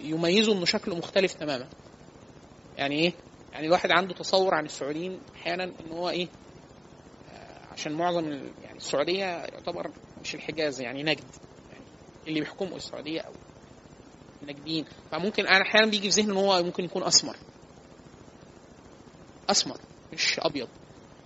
يميزوا انه شكله مختلف تماما. يعني إيه؟ يعني الواحد عنده تصور عن السعوديين أحيانا ان هو إيه؟ عشان معظم يعني السعودية يعتبر مش الحجاز يعني نجد. يعني اللي بيحكموا السعودية أو نجدين فممكن أنا أحيانا بيجي في ذهني إن هو ممكن يكون أسمر. أسمر مش أبيض.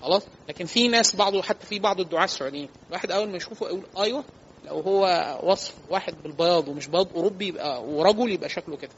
خلاص؟ لكن في ناس بعض حتى في بعض الدعاة السعوديين. الواحد أول ما يشوفه يقول أيوه لو هو وصف واحد بالبياض ومش بياض أوروبي يبقى ورجل يبقى شكله كده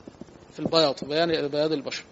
في البياض في بيان بياض البشر.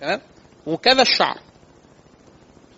تمام؟ وكذا الشعر.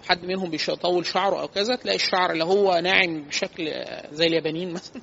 حد منهم بيطول شعره أو كذا تلاقي الشعر اللي هو ناعم بشكل زي اليابانيين مثلا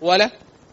ولا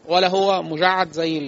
ولا هو مجعد زي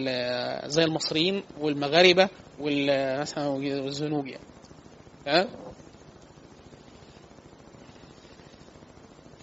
زي المصريين والمغاربة والمثلا والزنوج يعني.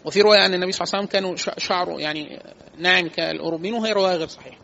وفي رواية ان النبي صلى الله عليه وسلم كانوا شعره يعني ناعم كالأوروبيين وهي رواية غير صحيحة.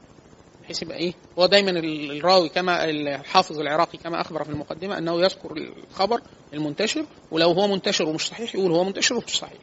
بحيث يبقى إيه؟ هو دايما الراوي كما الحافظ العراقي كما أخبر في المقدمة أنه يذكر الخبر المنتشر ولو هو منتشر ومش صحيح يقول هو منتشر ومش صحيح.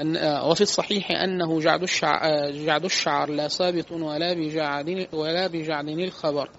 أن وفي الصحيح أنه جعد الشعر جعد الشعر لا ثابت ولا بجعد ولا بجعد الخبر.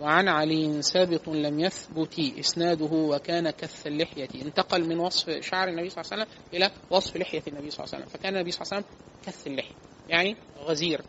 وعن علي ثابت لم يثبت إسناده وكان كث اللحية. انتقل من وصف شعر النبي صلى الله عليه وسلم إلى وصف لحية النبي صلى الله عليه وسلم. فكان النبي صلى الله عليه وسلم كث اللحية يعني غزير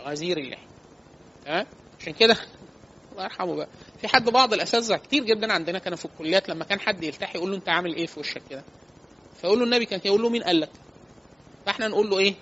غزير اللحية. ها؟ عشان كده الله يرحمه بقى. في حد بعض الأساتذة كتير جدا عندنا كانوا في الكليات لما كان حد يلتحي يقول له أنت عامل إيه في وشك كده؟ فيقول له النبي كان يقول له مين قال لك؟ فإحنا نقول له إيه؟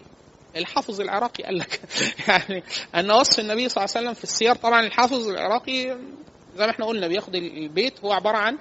الحافظ العراقي قال لك. يعني أن وصف النبي صلى الله عليه وسلم في السير طبعا الحافظ العراقي زي ما إحنا قلنا بياخد البيت هو عبارة عن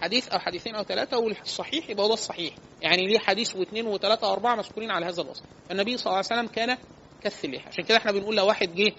حديث أو حديثين أو ثلاثة والصحيح يبقى هو ده الصحيح. يعني ليه حديث واثنين وثلاثة وأربعة مذكورين على هذا الوصف. فالنبي صلى الله عليه وسلم كان كث اللحى عشان كده إحنا بنقول لو واحد جه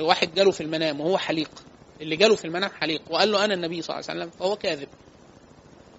واحد جاله في المنام وهو حليق. اللي جاله في المنام حليق. وقال له أنا النبي صلى الله عليه وسلم فهو كاذب.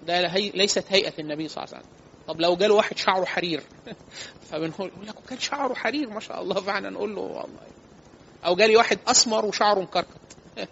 ده ليست هيئة النبي صلى الله عليه وسلم. طب لو جاله واحد شعره حرير فبنقول لك وكان شعره حرير ما شاء الله. فعلا نقول له والله. أو جالي واحد أسمر وشعره مكركت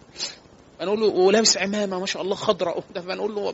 فنقول له ولابس عمامة ما شاء الله خضراء فنقول له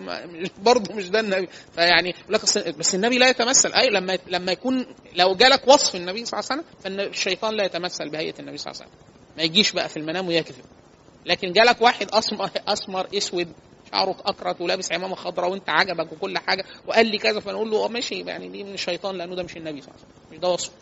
برضه مش ده النبي. فيعني لك بس النبي لا يتمثل. أي لما لما يكون لو جالك وصف النبي صلى الله عليه وسلم فالشيطان لا يتمثل بهيئة النبي صلى الله عليه وسلم. ما يجيش بقى في المنام ويكذب. لكن جالك واحد أسمر أسمر أسود شعره اكرت ولابس عمامة خضراء وانت عجبك وكل حاجة وقال لي كذا فنقول له آه ماشي يعني دي من الشيطان لأنه ده مش النبي صلى الله عليه وسلم مش ده وصفه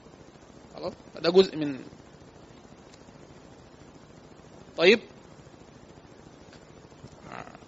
خلاص؟ ده جزء من طيب.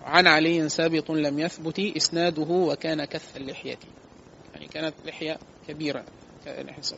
عن علي سابط لم يثبت إسناده وكان كث اللحية يعني كانت لحية كبيرة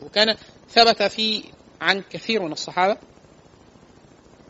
وكان ثبت في عن كثير من الصحابة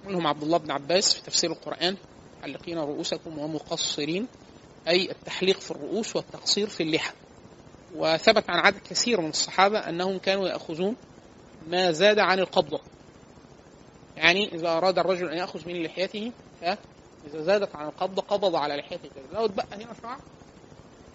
منهم عبد الله بن عباس في تفسير القرآن محلقين رؤوسكم ومقصرين أي التحليق في الرؤوس والتقصير في اللحى. وثبت عن عدد كثير من الصحابة أنهم كانوا يأخذون ما زاد عن القبضة. يعني إذا أراد الرجل أن يأخذ من لحيته فإذا زادت عن القبضة قبض على لحيته. لو اتبقى هنا شعر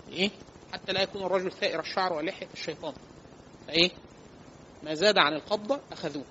إيه؟ حتى لا يكون الرجل ثائر الشعر ولحية الشيطان فإيه؟ ما زاد عن القبضة أخذوه.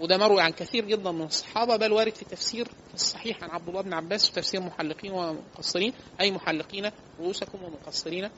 وده مروي عن كثير جدا من الصحابة بل وارد في تفسير الصحيح عن عبد الله بن عباس في تفسير محلقين ومقصرين أي محلقين رؤوسكم ومقصرين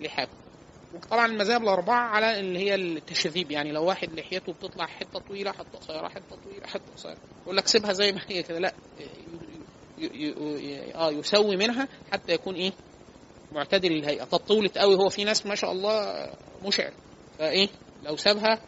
لحاكم. طبعا المذاهب الأربعة على اللي هي التشذيب يعني لو واحد لحيته بتطلع حتة طويلة حتة قصيرة حتة طويلة حتة قصيرة. يقول لك سيبها زي ما هي كده لا آه يسوي منها حتى يكون إيه؟ معتدل الهيئه طب طولت قوي هو في ناس ما شاء الله مشعر فإيه؟ لو سابها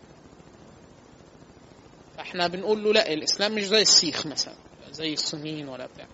فاحنا بنقول له لا الإسلام مش زي السيخ مثلا زي الصينيين ولا بتاع.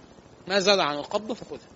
ما زاد عن القبض فخذها.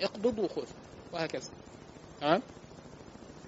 اقبض وخذ وهكذا. تمام؟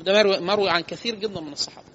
وده مروي, مروي عن كثير جدا من الصحابة.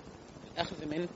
الأخذ من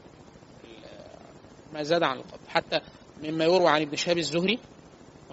ما زاد عن القبض. حتى مما يروى عن ابن شهاب الزهري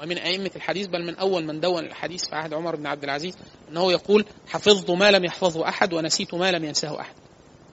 ومن أئمة الحديث بل من أول من دون الحديث في عهد عمر بن عبد العزيز أنه يقول حفظت ما لم يحفظه أحد ونسيت ما لم ينساه أحد.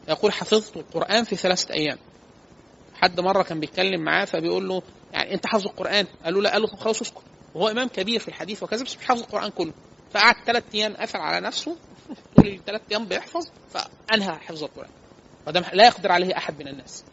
يقول حفظت القرآن في ثلاثة أيام. حد مرة كان بيتكلم معاه فبيقول له يعني أنت حافظ القرآن؟ قال له لا قال له طب خلاص اسكت. وهو إمام كبير في الحديث وكذا بس مش حافظ القرآن كله. فقعد ثلاث أيام قفل على نفسه طول الثلاث أيام بيحفظ فأنهى حفظ القرآن. فده لا يقدر عليه أحد من الناس.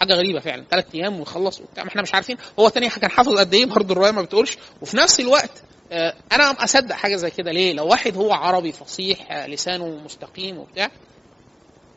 حاجة غريبة فعلا ثلاث أيام ويخلص وبتاع. ما إحنا مش عارفين هو تاني كان حافظ قد إيه؟ برضه الرواية ما بتقولش. وفي نفس الوقت آه، أنا أصدق حاجة زي كده. ليه؟ لو واحد هو عربي فصيح آه، لسانه مستقيم وبتاع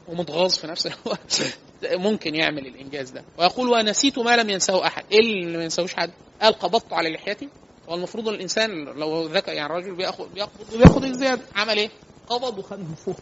ومتغاظ في نفس الوقت. ممكن يعمل الإنجاز ده. ويقول ونسيت ما لم ينساه أحد. إيه اللي ما ينساهوش حد؟ قال قبضت على لحيتي. هو المفروض الإنسان لو ذكى يعني الراجل بياخد بياخد وبياخد الزياده عمل إيه؟ قبض وخد من فوق.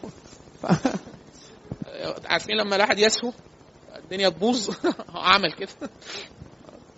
عارفين لما الواحد يسهو الدنيا تبوظ؟ عمل كده.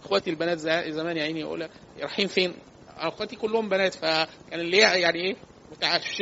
إخواتي البنات زمان يا عيني يقول رايحين فين؟ أخواتي كلهم بنات فكان اللي يعني إيه؟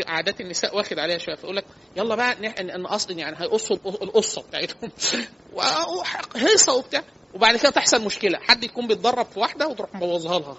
عادات النساء واخد عليها شوية فيقول لك يلا بقى ان أصلا يعني هيقصوا القص- القصة بتاعتهم. وهيصه وبتاع. وبعد كده تحصل مشكلة حد يكون بيتدرب في واحدة وتروح مبوظها لها.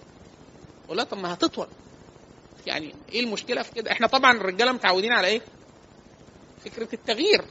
لها طب ما هتطول. يعني إيه المشكلة في كده؟ إحنا طبعا الرجالة متعودين على إيه؟ فكرة التغيير.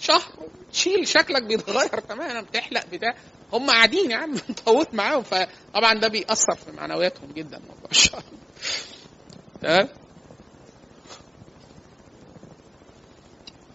شهر تشيل شكلك بيتغير تماما بتحلق بتاع. هم قاعدين يا عم طوت معاهم. فطبعا ده بيأثر في معنوياتهم جدا موضوع الشهر تمام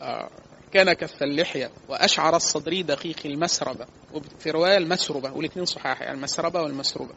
آه. كان كف اللحية وأشعر الصدري دقيق المسربة وفي رواية المسربة والاثنين صحاح يعني المسربة والمسربة.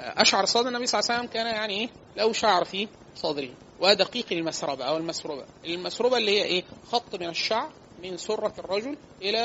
آه، أشعر صدر النبي صلى الله عليه وسلم كان يعني إيه؟ له شعر في صدره ودقيق المسربة أو المسربة. المسربة اللي هي إيه؟ خط من الشعر من سرة الرجل إلى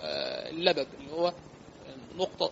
آه، اللبب اللي هو نقطة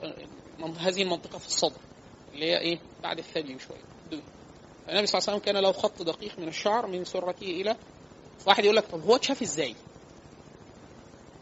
من- هذه المنطقة في الصدر اللي هي إيه؟ بعد الثدي بشوية. دون. فالنبي صلى الله عليه وسلم كان له خط دقيق من الشعر من سرته إلى واحد يقول لك طب هو اتشاف إزاي؟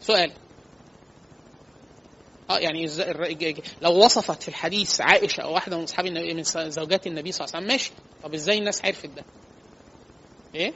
سؤال آه يعني ج- لو وصفت في الحديث عائشة أو واحدة من أصحاب النبي من زوجات النبي صلى الله عليه وسلم ماشي طب إزاي الناس عرفت ده؟ إيه؟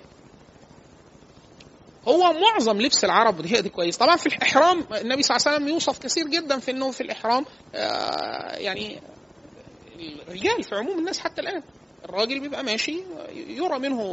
هو معظم لبس العرب دي دي كويس طبعا في الإحرام النبي صلى الله عليه وسلم يوصف كثير جدا في إنه في الإحرام آه يعني الرجال في عموم الناس حتى الآن الراجل بيبقى ماشي يرى منه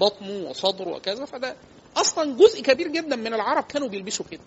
بطنه وصدره وكذا فده أصلا جزء كبير جدا من العرب كانوا بيلبسوا كده.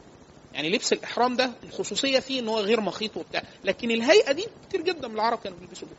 يعني لبس الإحرام ده الخصوصيه فيه إن هو غير مخيط وبتاع. لكن الهيئة دي كتير جدا من العرب كانوا بيلبسوا كده.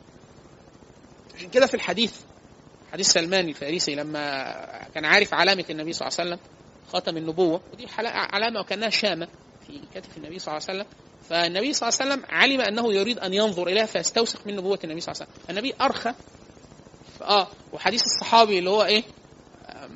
عشان كده في الحديث حديث سلمان الفارسي لما كان عارف علامة النبي صلى الله عليه وسلم خاتم النبوة ودي علامة وكأنها شامة في كتف النبي صلى الله عليه وسلم. فالنبي صلى الله عليه وسلم علم أنه يريد أن ينظر إليها فيستوثق من نبوة النبي صلى الله عليه وسلم. فالنبي أرخى آه وحديث الصحابي اللي هو إيه؟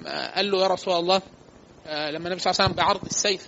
آه، قال له يا رسول الله آه، لما النبي صلى الله عليه وسلم بعرض السيف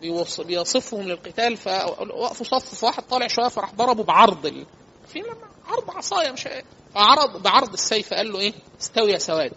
بيوص- بيصفهم للقتال فوقفوا صف فواحد طالع شوية فراح ضربه بعرض ال... في لما عرض عصاية مش فعرض بعرض السيف قال له إيه؟ استوي يا سواد.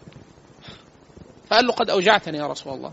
فقال له قد أوجعتني يا رسول الله.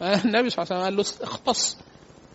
فالنبي صلى الله عليه وسلم قال له اختص.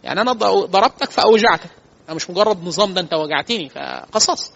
يعني أنا ضربتك فأوجعتك. أنا مش مجرد نظام ده أنت وجعتني فقصص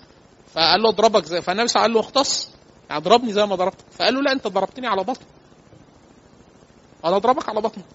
فقال له اضربك زي فالنبي صلى الله عليه وسلم قال له اختص. يعني ضربني زي ما ضربتك فقال له لا انت ضربتني على بطن أنا اضربك على بطنك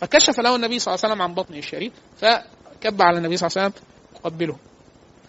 فكشف له النبي صلى الله عليه وسلم عن بطنه الشريف فكب على النبي صلى الله عليه وسلم يقبله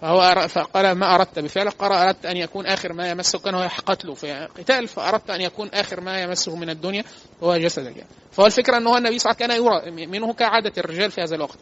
فهو فقال ما أردت بفعله قال أردت أن يكون آخر ما يمسه كان هو قتله في قتال فأردت أن يكون آخر ما يمسه من الدنيا هو جسدك يعني فهو الفكرة إن هو النبي صلى الله عليه وسلم كان يرى منه كعادة الرجال في هذا الوقت.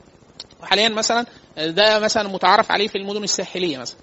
وحاليا مثلا ده مثلا متعارف عليه في المدن الساحلية مثلا.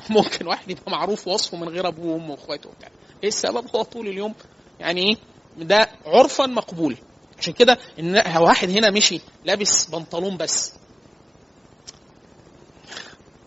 ممكن واحد يبقى معروف وصفه من غير أبوه وأمه وأخواته وبتاع. إيه السبب؟ هو طول اليوم يعني إيه؟ ده عرفا مقبول. عشان كده إن واحد هنا مشي لابس بنطلون بس.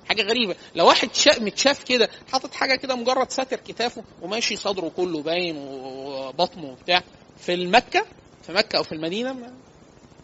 حاجة غريبة. لو واحد شا... متشاف كده حاطط حاجة كده مجرد ساتر كتافه وماشي صدره كله باين وبطنه وبتاع. في المكة؟ في مكة أو في المدينة؟ ما...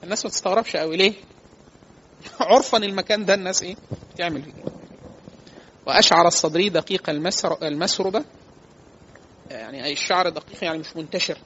الناس ما تستغربش قوي ليه؟ عرفا المكان ده الناس إيه؟ بتعمل فيه. كده. وأشعر الصدري دقيق المسر... المسربه يعني أي الشعر دقيق يعني مش منتشر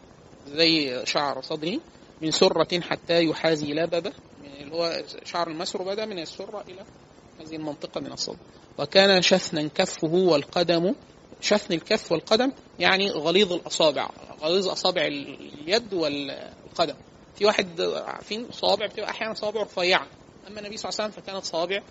زي شعر صدري من سرة حتى يحاذي لببه. من اللي هو شعر المسربة ده من السرة إلى هذه المنطقة من الصدر. وكان شثنا كفه والقدم شثن الكف والقدم يعني غليظ الأصابع غليظ أصابع اليد والقدم. في واحد عارفين صوابع بتبقى أحيانا صوابع رفيعة. أما النبي صلى الله عليه وسلم فكانت صوابع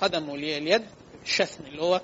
قدم واليد الشثم اللي هو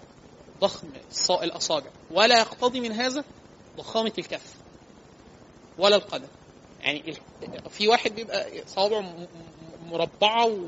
ضخم الأصابع. ولا يقتضي من هذا ضخامة الكف ولا القدم. يعني في واحد بيبقى صوابعه م- م- مربعة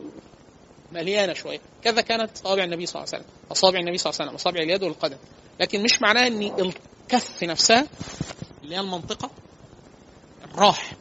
ومليانة شوية. كذا كانت صوابع النبي صلى الله عليه وسلم. أصابع النبي صلى الله عليه وسلم أصابع اليد والقدم. لكن مش معناه إن الكف نفسها اللي هي المنطقة الراح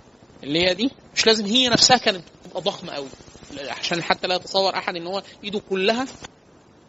اللي هي دي مش لازم هي نفسها كانت تبقى ضخمة قوي عشان حتى لا يتصور أحد إن هو إيده كلها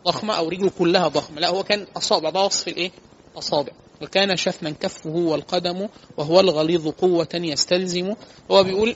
ضخمة أو رجله كلها ضخمة. لا هو كان أصابع ده وصف الإيه؟ أصابع. وكان شثما كفه والقدم وهو الغليظ قوة يستلزم. هو بيقول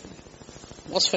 وصف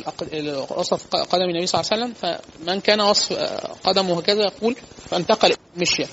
وصف قدم النبي صلى الله عليه وسلم فمن كان وصف قدمه هكذا يقول فانتقل مشيا.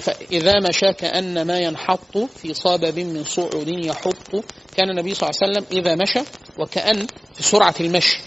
فإذا مشى كأن ما ينحط في صابب من صعود يحط. كان النبي صلى الله عليه وسلم إذا مشى وكأن في سرعة المشي.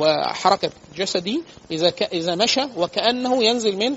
وحركة جسدي إذا ك... إذا مشى وكأنه ينزل من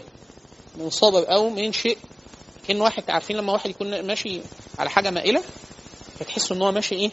من صابب أو من شيء. كأن واحد عارفين لما واحد يكون ماشي على حاجة مائلة فتحس إن هو ماشي إيه؟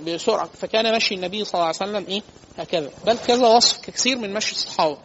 بسرعة. فكان مشي النبي صلى الله عليه وسلم إيه؟ هكذا. بل كذا وصف كثير من مشي الصحابة.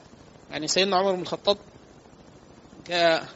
يعني سيدنا عمر بن الخطاب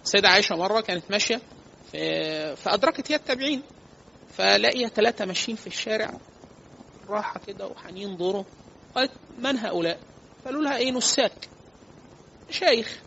سيدة عائشة مرة كانت ماشية فأدركت هي التابعين فلاقي ثلاثة ماشيين في الشارع راحة كده وحنين دوره. قالت من هؤلاء؟ قالوا لها إيه نساك شيخ.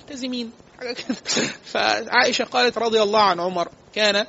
ملتزمين حاجة كده. فعائشة قالت رضي الله عن عمر كان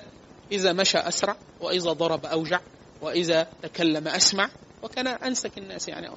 إذا مشى أسرع وإذا ضرب أوجع وإذا تكلم أسمع وكان أنسك الناس يعني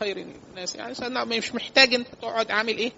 خير الناس يعني. مش محتاج أنت تقعد عامل إيه؟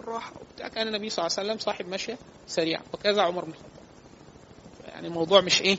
الراحة وبتاع. كان النبي صلى الله عليه وسلم صاحب مشية سريع وكذا عمر بن الخطاب يعني الموضوع مش إيه؟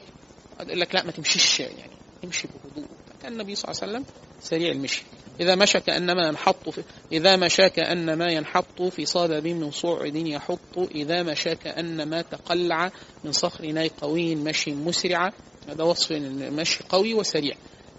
يقول لك لا ما تمشيش يعني امشي بهدوء. كان النبي صلى الله عليه وسلم سريع المشي. إذا مشى كأنما ينحط في إذا مشى كأنما ينحط في صدب من صعد يحط. إذا مشى كأنما تقلع من صخر ناي قوي مشي مسرع. هذا وصف المشي قوي وسريع.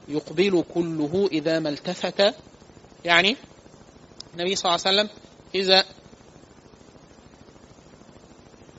يقبل كله إذا ما التفت. يعني النبي صلى الله عليه وسلم إذا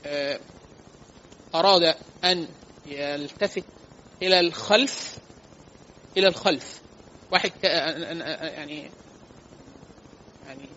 آه، أراد أن يلتفت إلى الخلف إلى الخلف. واحد يعني يعني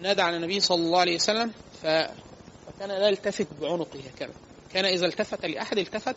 نادى على النبي صلى الله عليه وسلم ف فكان لا يلتفت بعنقه هكذا. كان إذا التفت لأحد التفت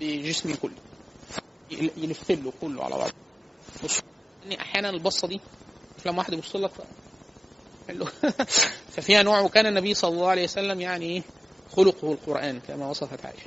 بجسمه كله. يل- يلف له كله على بعضه. بص إن أحيانا البصة دي لما واحد يبص لك ففيها نوع وكان النبي صلى الله عليه وسلم يعني إيه خلقه القرآن كما وصفت عائشة.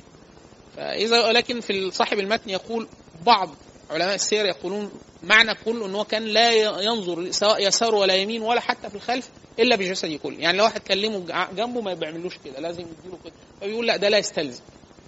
فإذا ولكن في صاحب المتن يقول بعض علماء السير يقولون معنى كله إن هو كان لا ينظر سواء يسار ولا يمين ولا حتى في الخلف إلا بجسده كله يعني لو واحد كلمه جنبه ما بيعملوش كده لازم يديله كده. فبيقول لا ده لا يستلزم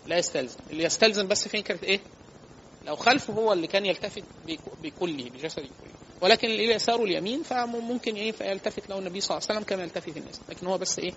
لا يستلزم. اللي يستلزم بس فكره إيه؟ لو خلفه هو اللي كان يلتفت بك- بكله بجسده كله ولكن اللي يساره اليمين فممكن إيه؟ فيلتفت له النبي صلى الله عليه وسلم كما يلتفت الناس. لكن هو بس إيه؟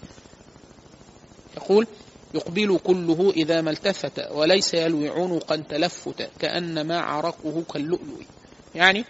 يقول يقبل كله إذا ما التفت وليس يلوي عنقا تلفتا كأنما عرقه كاللؤلؤ. يعني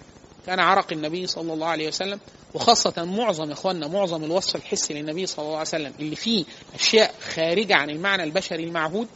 كان عرق النبي صلى الله عليه وسلم وخاصة معظم يا إخواننا معظم الوصف الحسي للنبي صلى الله عليه وسلم اللي فيه أشياء خارجة عن المعنى البشري المعهود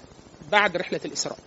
بعد رحلة الإسراء.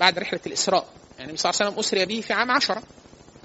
بعد رحلة الإسراء. يعني النبي صلى الله عليه وسلم أسري به في عام عشرة.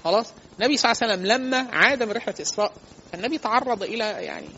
خلاص؟ النبي صلى الله عليه وسلم لما عاد من رحلة الإسراء فالنبي تعرض إلى يعني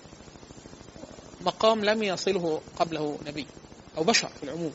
مقام لم يصله قبله نبي أو بشر في العموم.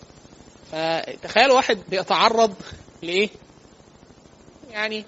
فتخيل واحد بيتعرض لإيه؟ يعني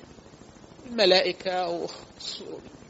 الملائكة أو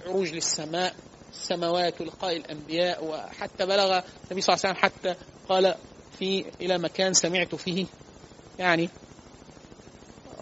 عروج للسماء السماوات ولقاء الأنبياء وحتى بلغ النبي صلى الله عليه وسلم حتى قال في إلى مكان سمعت فيه. يعني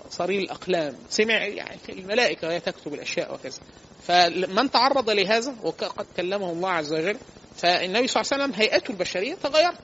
صرير الأقلام. سمع يعني الملائكة وهي تكتب الأشياء وكذا. فمن تعرض لهذا وقد كلمه الله عز وجل فالنبي صلى الله عليه وسلم هيئته البشرية تغيرت.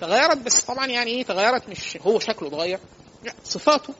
تغيرت بس طبعا يعني إيه تغيرت؟ مش هو شكله اتغير. لا صفاته.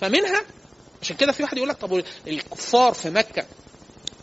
فمنها عشان كده في واحد يقول لك طب الكفار في مكة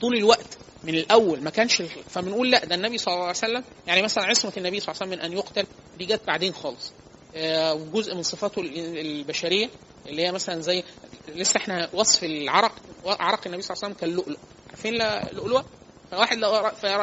طول الوقت من الأول ما كانش فبنقول لا ده النبي صلى الله عليه وسلم يعني مثلا عصمة النبي صلى الله عليه وسلم من أن يقتل دي جت بعدين خالص. آه، وجزء من صفاته ال- البشرية اللي هي مثلا زي لسه إحنا وصف العرق عرق النبي صلى الله عليه وسلم كاللؤلؤ. عارفين اللؤلؤه فواحد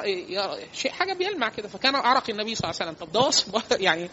يرى شيء حاجة بيلمع كده. فكان عرق النبي صلى الله عليه وسلم. طب ده وصف يعني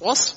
وصف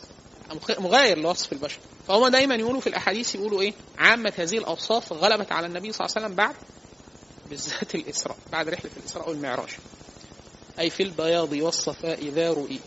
مغاير لوصف البشر. فهم دايما يقولوا في الأحاديث يقولوا إيه؟ عامة هذه الأوصاف غلبت على النبي صلى الله عليه وسلم بعد بالذات الإسراء بعد رحلة الإسراء والمعراج. أي في البياض والصفاء ذا رؤي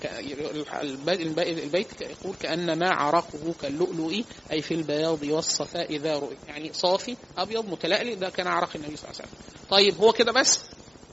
البيت يقول كأنما عرقه كاللؤلؤ. أي في البياض والصفاء ذا رؤي. يعني صافي أبيض متلألئ ده كان عرق النبي صلى الله عليه وسلم. طيب هو كده بس؟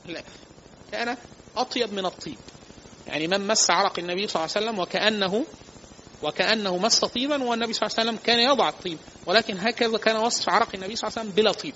لا. كان أطيب من الطيب. يعني من مس عرق النبي صلى الله عليه وسلم وكأنه وكأنه مس طيبا والنبي صلى الله عليه وسلم كان يضع الطيب. ولكن هكذا كان وصف عرق النبي صلى الله عليه وسلم بلا طيب.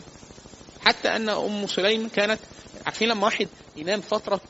حتى أن أم سليم كانت عارفين لما واحد ينام فترة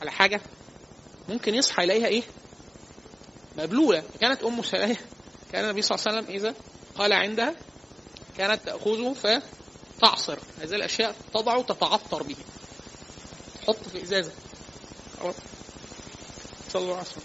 على حاجة ممكن يصحى يلاقيها إيه؟ مبلولة. كانت أم سليم كان النبي صلى الله عليه وسلم إذا قال عندها كانت تأخذه فتعصر. هذه الأشياء تضع تتعطر به. تحط في الله عليه وسلم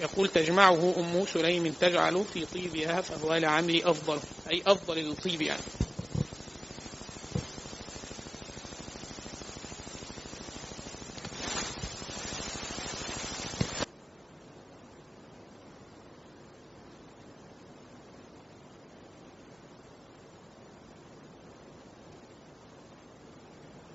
يقول تجمعه أم سليم تجعل في طيبها فهو لعمري أفضل. أي أفضل للطيب يعني.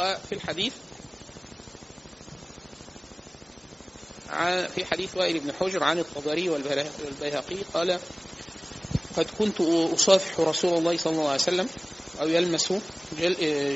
وفي الحديث في حديث وائل بن حجر عن الطبري والبيهقي قال قد كنت أصافح رسول الله صلى الله عليه وسلم أو يلمس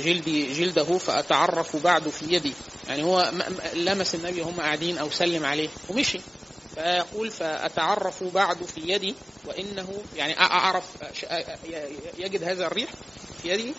جلدي جلده فأتعرف بعد في يدي. يعني هو لمس النبي وهم قاعدين أو سلم عليه ومشي. فيقول فأتعرف بعد في يدي وإنه يعني أعرف يجد هذا الريح في يدي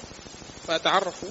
فأتعرف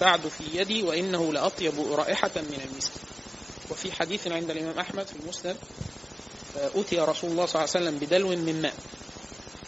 بعد في يدي وإنه لأطيب رائحة من المسك. وفي حديث عند الإمام أحمد في المسند أتي رسول الله صلى الله عليه وسلم بدلو من ماء.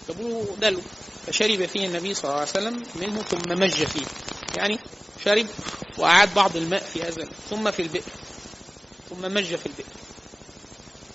جابوا دلو فشرب فيه النبي صلى الله عليه وسلم منه ثم مج فيه. يعني شرب وأعاد بعض الماء في هذا ثم في البئر ثم مج في البئر.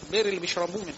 البئر اللي بيشربوه منه.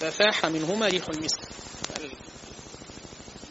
ففاح منهما ريح المسك.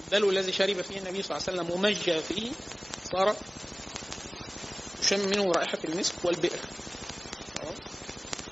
الدلو الذي شرب فيه النبي صلى الله عليه وسلم ومج فيه صار شم منه رائحة المسك والبئر.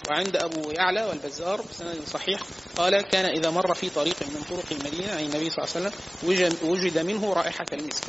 وعند أبو يعلى والبزار بسند صحيح قال كان إذا مر في طريق من طرق المدينة يعني النبي صلى الله عليه وسلم وجد منه رائحة المسك.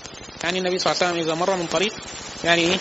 يعني النبي صلى الله عليه وسلم إذا مر من طريق يعني إيه؟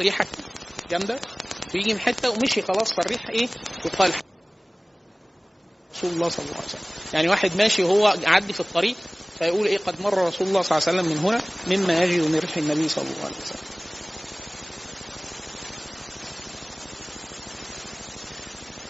ريحة جامدة. ويجي من حتة ومشي خلاص فالريح إيه؟ يقال رسول الله صلى الله عليه وسلم. يعني واحد ماشي وهو عدي في الطريق فيقول إيه قد مر رسول الله صلى الله عليه وسلم من هنا مما يجد من ريح النبي صلى الله عليه وسلم.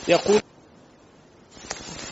يقول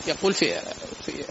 يقول في في, في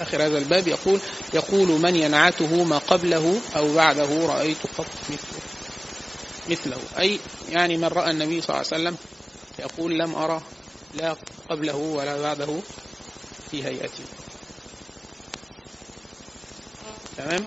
آخر هذا الباب يقول يقول من ينعته ما قبله أو بعده رأيت قط مثله. مثله. أي يعني من رأى النبي صلى الله عليه وسلم يقول لم أرى لا قبله ولا بعده في هيئته تمام؟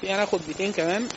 في هناخد بيتين كمان.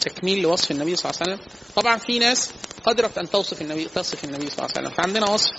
تكميل لوصف النبي صلى الله عليه وسلم. طبعا في ناس قدرت أن توصف النبي تصف النبي صلى الله عليه وسلم. فعندنا وصف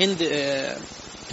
هند آه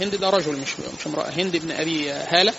هند ده رجل مش مش امرأة. هند ابن أبي هالة.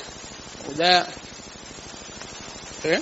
وده إيه؟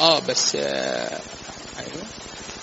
آه بس آه أيوه.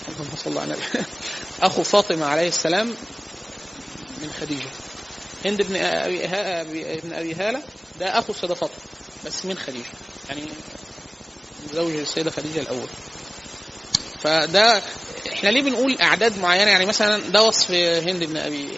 اللهم صل على النبي. أخو فاطمة عليه السلام من خديجة. هند ابن أبي هالة. ده أخو السيده فاطمة بس من خديجة. يعني زوج السيدة خديجة الأول. فده إحنا ليه بنقول أعداد معينة؟ يعني مثلا ده وصف هند بن أبي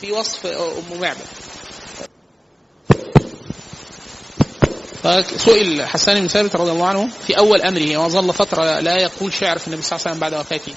في وصف أم معبد فسئل حسان بن ثابت رضي الله عنه في أول أمره وظل فترة لا يقول شعر في النبي صلى الله عليه وسلم بعد وفاته.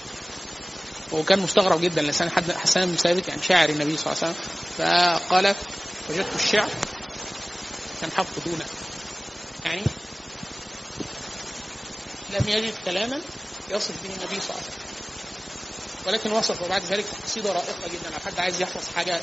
وكان مستغرب جدا لسان حسان بن ثابت يعني شاعر النبي صلى الله عليه وسلم. فقال وجدت الشعر كان حفظ دونه يعني لم يجد كلاما يصف به النبي صلى الله عليه وسلم. ولكن وصف وبعد ذلك قصيدة رائقة جدا. لو حد عايز يحفظ حاجة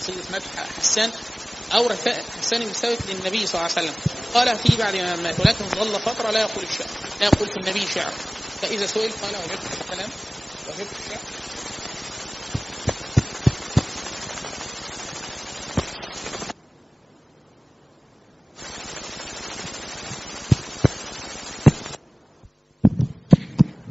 قصيدة مدح حسان أو حسان بن ثابت للنبي صلى الله عليه وسلم. قال فيه بعد ما مات ولكن ظل فترة لا يقول الشعر لا يقول في النبي شعر. فإذا سئل قال وجدت الكلام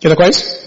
كده كويس؟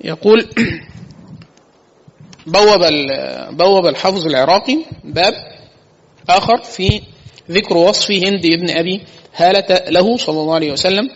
يقول بوب بوب الحافظ العراقي باب آخر في ذكر وصف هند ابن أبي هالة له صلى الله عليه وسلم.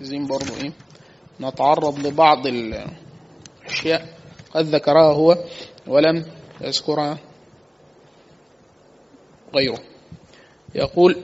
عايزين برضو إيه؟ نتعرض لبعض الأشياء قد ذكرها هو ولم يذكرها غيره. يقول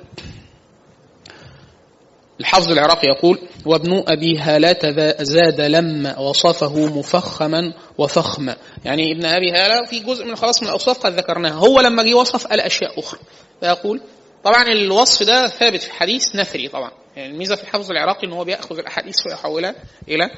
الحافظ العراقي يقول وابن أبي هالة زاد لما وصفه مفخما وفخما يعني ابن أبي هالة في جزء من خلاص من الأوصاف قد ذكرناها. هو لما جه وصف قال أشياء أخرى. فيقول طبعا الوصف ده ثابت في حديث نثري طبعا. يعني الميزة في الحافظ العراقي إن هو بيأخذ الأحاديث ويحولها إلى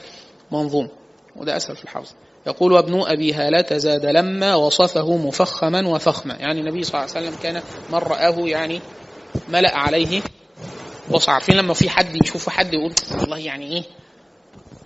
منظوم. وده أسهل في الحفظ يقول وابن أبي هالة زاد لما وصفه مفخما وفخما. يعني النبي صلى الله عليه وسلم كان من رآه يعني ملأ عليه بص عارفين لما في حد يشوف حد يقول والله يعني إيه؟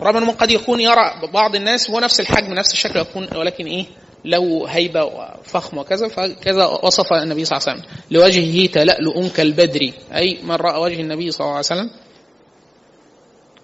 رغم إنه قد يكون يرى بعض الناس هو نفس الحجم نفس الشكل يكون ولكن إيه؟ له هيبة وفخم وكذا فكذا وصف النبي صلى الله عليه وسلم. لوجهه تلألؤ كالبدر. أي من رأى وجه النبي صلى الله عليه وسلم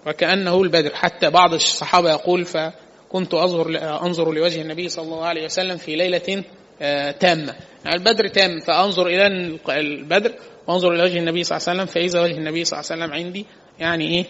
وكأنه البدر. حتى بعض الصحابة يقول فكنت انظر أنظر لوجه النبي صلى الله عليه وسلم في ليلة آه، تامة. يعني البدر تام فأنظر إلى البدر وانظر إلى وجه النبي صلى الله عليه وسلم فإذا وجه النبي صلى الله عليه وسلم عندي يعني إيه؟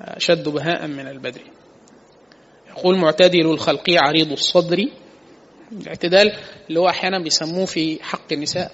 أشد بهاء من البدر. يقول معتدل الخلق عريض الصدر. الاعتدال اللي هو أحيانا بيسموه في حق النساء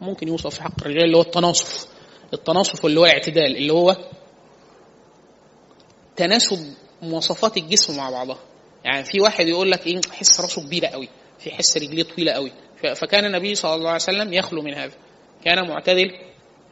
ممكن يوصف في حق الرجال اللي هو التناصف. التناصف اللي هو الاعتدال اللي هو تناسب مواصفات الجسم مع بعضها. يعني في واحد يقول لك إيه حس راسه كبيرة قوي في حس رجليه طويلة قوي. فكان النبي صلى الله عليه وسلم يخلو من هذا. كان معتدل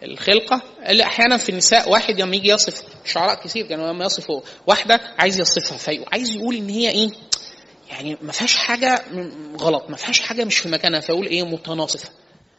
الخلقة. اللي أحيانا في النساء واحد لما يجي يصف شعراء كثير كانوا لما يصفوا واحدة عايز يصفها فعايز يقول إن هي إيه يعني ما فيهاش حاجة غلط ما فيهاش حاجة مش في مكانها فيقول إيه متناصفة.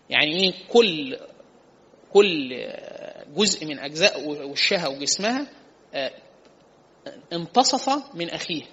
يعني إيه كل كل جزء من أجزاء وشها وجسمها آه، انتصف من أخيه.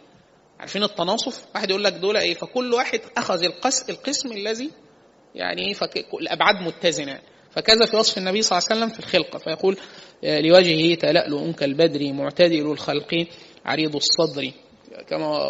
عارفين التناصف؟ واحد يقول لك دول إيه فكل واحد أخذ القسم الذي يعني إيه الأبعاد متزنة. فكذا في وصف النبي صلى الله عليه وسلم في الخلقة فيقول آه، لوجهه تلألؤ كالبدر معتدل الخلق عريض الصدر. كما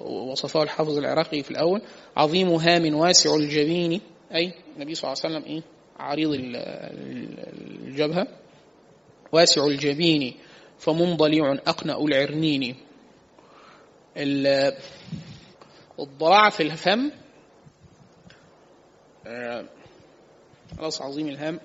وصفه الحافظ العراقي في الأول عظيم هام واسع الجبين. أي النبي صلى الله عليه وسلم إيه؟ عريض الجبهة. واسع الجبين فمنضلع أقنأ العرنين. الضراعة في الفم آه، خلاص عظيم الهام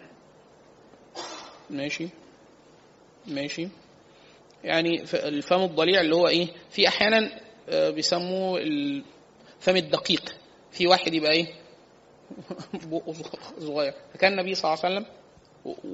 ماشي. ماشي. يعني الفم الضليع اللي هو إيه في أحيانا آه، بيسموه الفم الدقيق. في واحد يبقى إيه بقه صغير. فكان النبي صلى الله عليه وسلم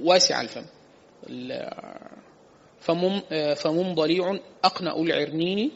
واسع الفم. فمم آه، فمم ضليع أقنأ العرنين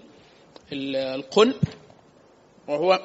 القن. وهو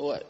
اللي هو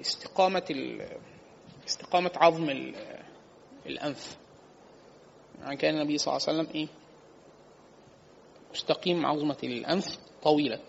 استقامة استقامة عظم الأنف. يعني كان النبي صلى الله عليه وسلم إيه؟ مستقيم عظمة الأنف طويلة.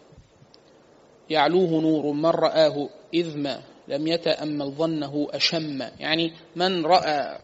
يعلوه نور من رآه إذ ما لم يتأمل ظنه أشم. يعني من رأى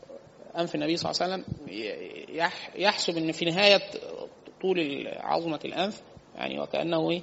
أنف النبي صلى الله عليه وسلم يحسب أن في نهاية طول عظمة الأنف يعني وكأنه إيه؟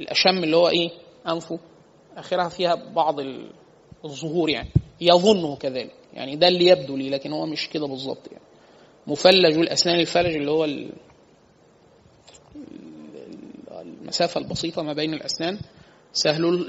الأشم اللي هو إيه؟ أنفه. آخرها فيها بعض الظهور يعني. يظنه كذلك. يعني ده اللي يبدو لي لكن هو مش كده بالظبط يعني. مفلج الأسنان الفلج اللي هو المسافة البسيطة ما بين الأسنان. سهل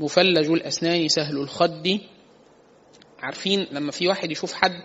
مفلج الأسنان سهل الخد. عارفين لما في واحد يشوف حد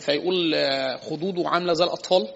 فيقول خدوده عاملة زي الأطفال؟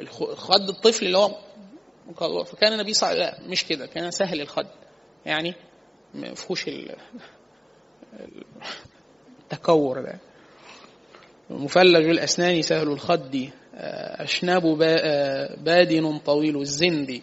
الخد الطفل اللي هو فكان النبي صلى الله عليه وسلم مش كده. كان سهل الخد. يعني ما فيهوش التكور ده. مفلج الأسنان سهل الخد. أشناب بادن طويل الزند.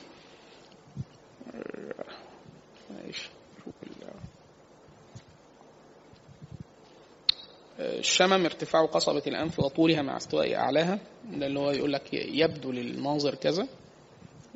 الشمم ارتفاع قصبة الأنف وطولها مع استواء أعلاها. ده اللي هو يقول لك يبدو للناظر كذا.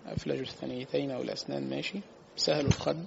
أفلج الثنيتين أو الأسنان ماشي. سهل الخد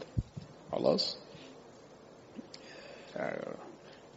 خلاص.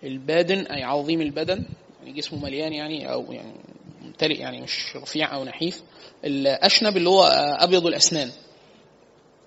البادن أي عظيم البدن يعني جسمه مليان يعني أو يعني ممتلئ يعني مش رفيع أو نحيف. الأشنب اللي هو أبيض الأسنان.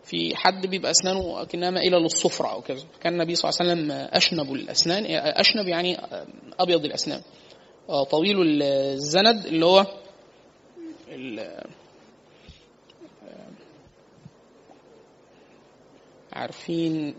في حد بيبقى أسنانه كأنها مائلة للصفرة أو كذا. كان النبي صلى الله عليه وسلم أشنب الأسنان أشنب يعني أبيض الأسنان. طويل الزند اللي هو عارفين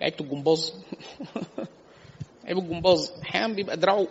لعيبة الجمباز. لعيب الجمباز أحيانا بيبقى دراعه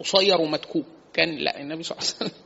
قصير ومتكوك كان لا النبي صلى الله عليه وسلم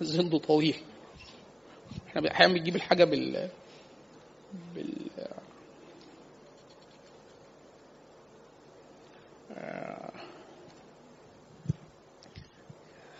زنده طويل. إحنا أحيانا بنجيب الحاجة بال بال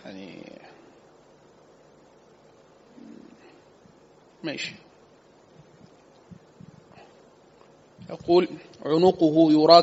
يعني ماشي. يقول عنقه يرى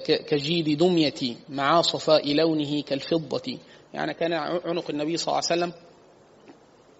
كجيد دمية مع صفاء لونه كالفضة. يعني كان عنق النبي صلى الله عليه وسلم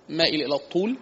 مائل إلى الطول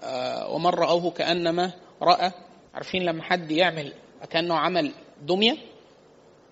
آه، ومن رأوه كأنما رأى عارفين لما حد يعمل كأنه عمل دمية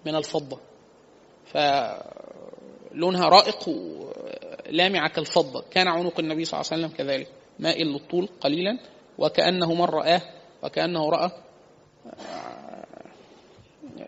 من الفضة. فلونها رائق لامعة كالفضة. كان عنق النبي صلى الله عليه وسلم كذلك مائل للطول قليلا وكأنه من رآه وكأنه رأى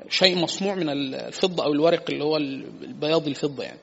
شيء مصنوع من الفضة أو الورق اللي هو البياض الفضة يعني.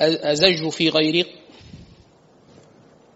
أزج في غير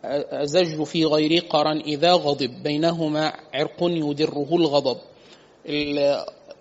أزج في غير قرن إذا غضب. بينهما عرق يدره الغضب.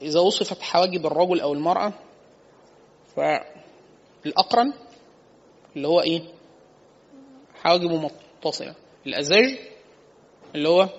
إذا وصفت حواجب الرجل أو المرأة فالأقرن اللي هو إيه؟ حواجبه متصلة. الأزج اللي هو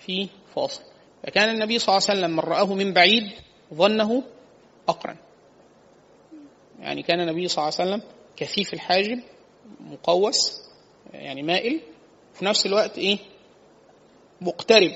في فاصل. فكان النبي صلى الله عليه وسلم من رآه من بعيد ظنه أقرن. يعني كان النبي صلى الله عليه وسلم كثيف الحاجب مقوس يعني مائل في نفس الوقت إيه؟ مقترب.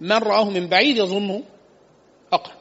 من رآه من بعيد يظنه أقرن.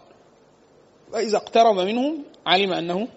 وإذا اقترب منهم علم أنه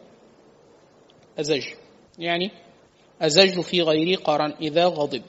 أزج. يعني أزج في غير قرن إذا غضب.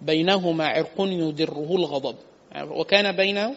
بينهما عرق يدره الغضب. وكان بين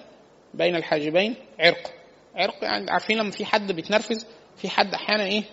بين الحاجبين عرق. عرق يعني عارفين لما في حد بيتنرفز في حد أحيانا إيه؟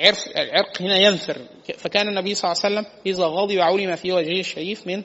عرق العرق هنا ينفر. فكان النبي صلى الله عليه وسلم إذا غضب علم في وجهه الشريف من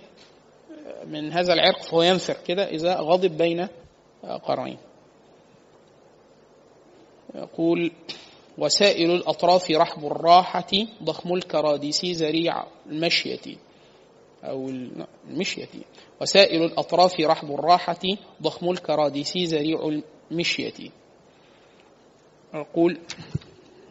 من هذا العرق فهو ينفر كده إذا غضب بين قرنين. يقول وسائل الأطراف رحب الراحة ضخم الكراديس زريع المشية. أو المشية وسائل الأطراف رحب الراحة ضخم الكراديس زريع المشية أقول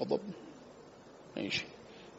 غضب ماشي.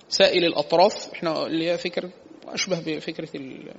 سائل الأطراف إحنا اللي هي فكرة أشبه بفكرة ال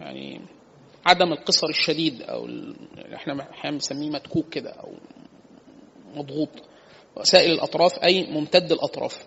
يعني عدم القصر الشديد أو إحنا أحيانا بنسميه متكوك كده أو مضغوط. سائل الأطراف أي ممتد الأطراف.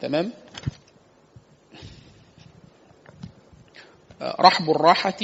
تمام؟ رحب الراحة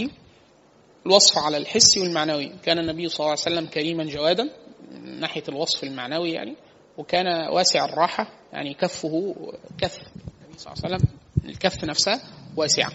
الوصف على الحس والمعنوي. كان النبي صلى الله عليه وسلم كريما جوادا من ناحية الوصف المعنوي يعني وكان واسع الراحة يعني كفه كف النبي صلى الله عليه وسلم الكف نفسها واسعة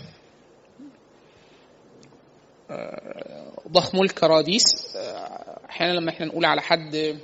ضخم الكراديس أحيانا لما إحنا نقول على حد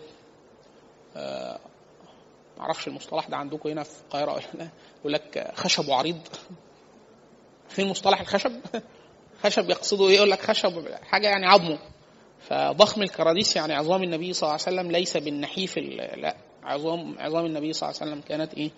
معرفش المصطلح ده عندكم هنا في القاهرة ولا لا. يقول لك خشب عريض فين مصطلح الخشب؟ خشب يقصده إيه؟ يقول لك خشب حاجة يعني عظمه. فضخم الكراديس يعني عظام النبي صلى الله عليه وسلم ليس بالنحيف لا عظام عظام النبي صلى الله عليه وسلم كانت إيه؟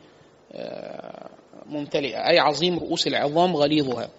ممتلئة. أي عظيم رؤوس العظام غليظها.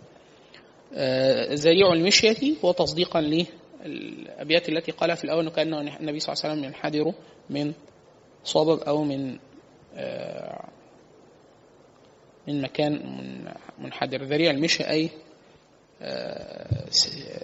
زريع المشية هو تصديقا للأبيات التي قالها في الأول أنه كان النبي صلى الله عليه وسلم ينحدر من صبب أو من من مكان منحدر. ذريع المشي أي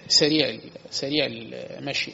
سريع سريع المشي.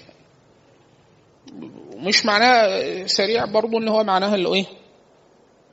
مش معناه سريع برضه ان هو معناها اللي إيه؟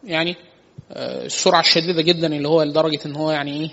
يعني السرعة الشديدة جدا اللي هو لدرجة إن هو يعني إيه؟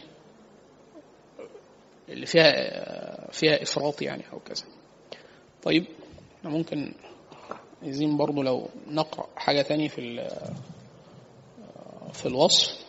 اللي فيها فيها إفراط يعني أو كذا. طيب ممكن عايزين برضو لو نقرأ حاجة تانية في في الوصف.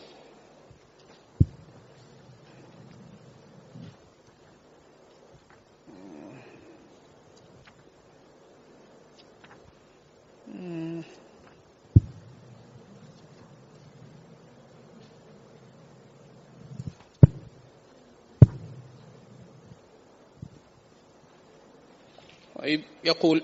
طيب يقول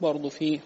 برضو في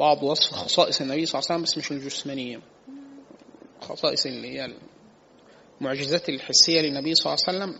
بعض وصف خصائص النبي صلى الله عليه وسلم بس مش الجسمانية خصائص اللي هي المعجزات الحسية للنبي صلى الله عليه وسلم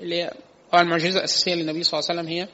اللي هي المعجزة الأساسية للنبي صلى الله عليه وسلم هي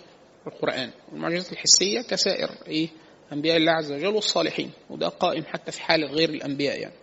القرآن. والمعجزات الحسية كسائر إيه أنبياء الله عز وجل والصالحين. وده قائم حتى في حال غير الأنبياء يعني.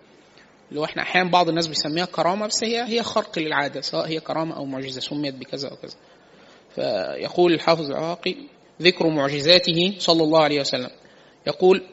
اللي هو إحنا أحيانا بعض الناس بيسميها كرامة بس هي هي خرق للعادة سواء هي كرامة أو معجزة سميت بكذا أو كذا. فيقول الحافظ العراقي ذكر معجزاته صلى الله عليه وسلم. يقول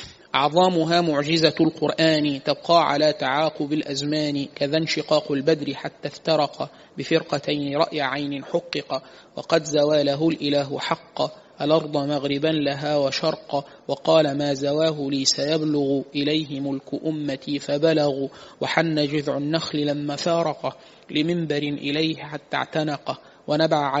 أعظمها معجزة القرآن تبقى على تعاقب الأزمان كذا انشقاق البدر حتى افترق بفرقتين رأي عين حقق وقد زواله الإله حق الأرض مغربا لها وشرقا وقال ما زواه لي سيبلغ إليه ملك أمتي فبلغوا وحن جذع النخل لما فارق لمنبر إليه حتى اعتنق ونبع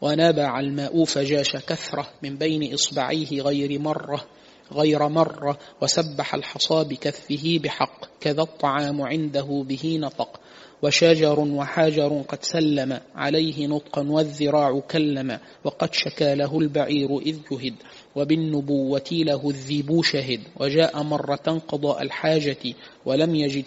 ونبع الماء فجاش كثرة من بين إصبعيه غير مرة. غير مرة وسبح الحصى بكفه بحق كذا الطعام عنده به نطق. وشجر وحجر قد سلم عليه نطقا والذراع كلم وقد شكى له البعير إذ جهد. وبالنبوة له الذيب شهد وجاء مرة قضاء الحاجة ولم يجد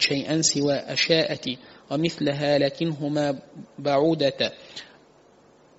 شيئا سوى أشاءة. ومثلها لكنهما بعودة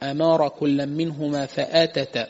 أمار كل منهما فآتت.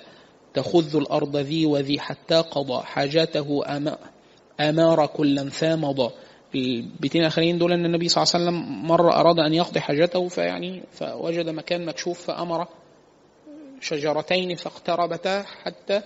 تخذ الأرض ذي وذي حتى قضى حاجاته أمار كلا فامضى. البيتين الآخرين دول أن النبي صلى الله عليه وسلم مرة أراد أن يقضي حاجته فيعني فوجد مكان مكشوف فأمر شجرتين فاقتربتا حتى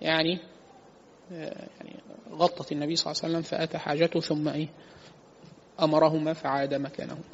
يعني يعني غطت النبي صلى الله عليه وسلم فأتى حاجته ثم إيه أمرهما فعاد مكانهما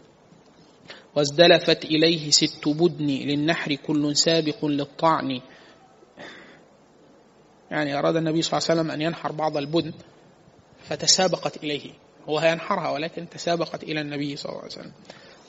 وازدلفت إليه ست بدن للنحر كل سابق للطعن. يعني أراد النبي صلى الله عليه وسلم أن ينحر بعض البدن فتسابقت إليه. هو هينحرها ولكن تسابقت إلى النبي صلى الله عليه وسلم.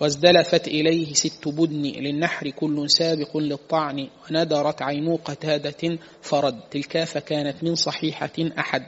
وازدلفت إليه ست بدن للنحر كل سابق للطعن وندرت عينو قتادة فرد. تلك فكانت من صحيحة أحد.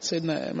سيدنا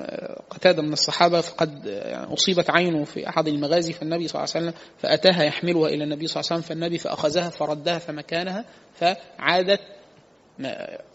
قتادة من الصحابة فقد يعني أصيبت عينه في أحد المغازي فالنبي صلى الله عليه وسلم فأتاها يحملها إلى النبي صلى الله عليه وسلم فالنبي فأخذها فردها فمكانها فعادت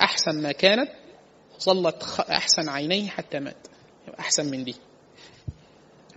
أحسن ما كانت ظلت أحسن عينيه حتى مات. أحسن من دي.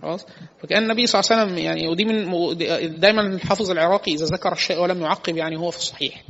خلاص؟ فكأن النبي صلى الله عليه وسلم يعني ودي من دايما الحافظ العراقي إذا ذكر الشيء ولم يعقب يعني هو في الصحيح.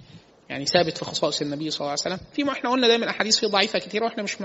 يعني ثابت في خصائص النبي صلى الله عليه وسلم. في ما إحنا قلنا دايما أحاديث فيه ضعيفة كثيره وإحنا مش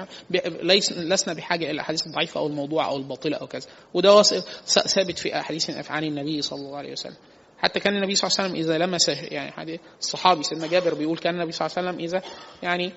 ليس لسنا بحاجة إلى الاحاديث الضعيفه أو الموضوعه أو الباطلة أو كذا. وده ثابت في أحاديث افعال النبي صلى الله عليه وسلم. حتى كان النبي صلى الله عليه وسلم إذا لمس يعني الصحابي سيدنا جابر بيقول كان النبي صلى الله عليه وسلم إذا يعني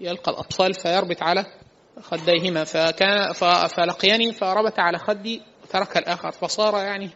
يلقى الأطفال فيربط على خديهما فكان فلقيني فربط على خدي ترك الآخر فصار يعني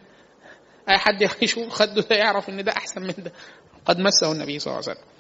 أي حد يشوف خده ده يعرف إن ده أحسن من ده. قد مسه النبي صلى الله عليه وسلم.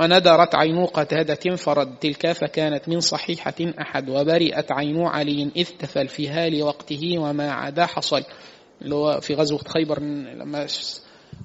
وندرت عين قتادة فرد تلك فكانت من صحيحة أحد وبرئت عين علي إذ تفل فيها لوقته وما عدا حصل. اللي هو في غزوة خيبر لما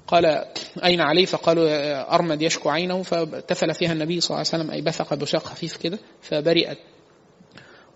قال أين علي؟ فقالوا أرمد يشكو عينه فتفل فيها النبي صلى الله عليه وسلم أي بثق بشاق خفيف كده فبرئت.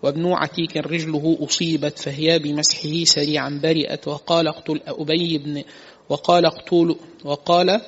وابن عتيك رجله أصيبت فهي بمسحه سريعا برئت. وقال اقتل أبي بن وقال اقتل وقال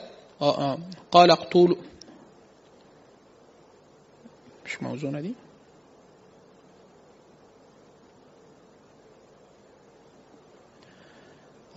قال اقتل. مش موزونة دي؟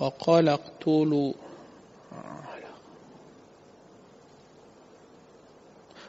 وقال اقتلوا.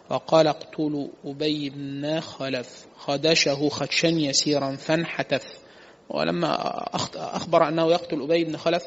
وقال اقتلوا أبي بن خلف خدشه خدشا يسيرا فانحتف. ولما أخبر أنه يقتل أبي بن خلف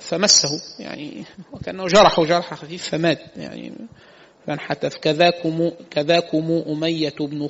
فمسه يعني وكأنه جرحة جرح خفيف فمات يعني. فانحتف كذاكم كذاكم أمية بن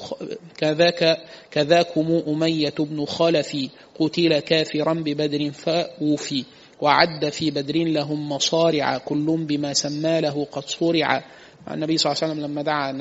كذاك كذاكم أمية بن خلف قتل كافرا ببدر فأوفي وعد في بدر لهم مصارع كل بما سمى له قد صرع. النبي صلى الله عليه وسلم لما دعا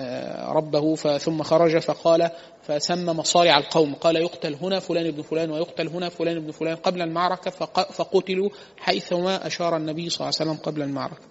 ربه ثم خرج فقال فسمى مصارع القوم. قال يقتل هنا فلان ابن فلان ويقتل هنا فلان ابن فلان قبل المعركة فقتلوا حيثما أشار النبي صلى الله عليه وسلم قبل المعركة.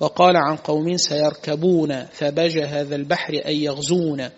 وقال عن قوم سيركبون فبج هذا البحر أن يغزون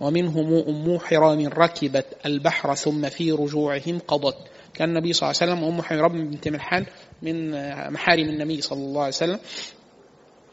ومنهم أم حرام ركبت البحر ثم في رجوعهم قضت. كان النبي صلى الله عليه وسلم أم حرام بنت ملحان من محارم النبي صلى الله عليه وسلم.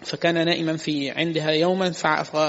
فكان نائما في عندها يوما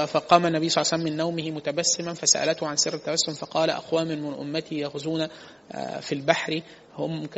فقام النبي صلى الله عليه وسلم من نومه متبسما فسألته عن سر التبسم فقال أقوام من أمتي يغزون آه، في البحر هم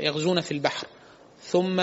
يغزون في البحر. ثم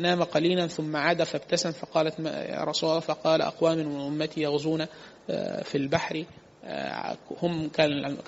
نام قليلا ثم عاد فابتسم فقالت يا رسول الله؟ فقال أقوام من أمتي يغزون آه، في البحر آه، هم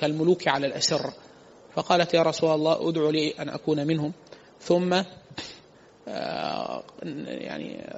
كالملوك على الأسر. فقالت يا رسول الله ادعو لي أن أكون منهم. ثم يعني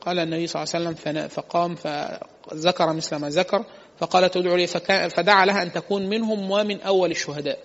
قال النبي صلى الله عليه وسلم فقام فذكر مثل ما ذكر فقالت ادعو لي فدعا لها أن تكون منهم ومن أول الشهداء.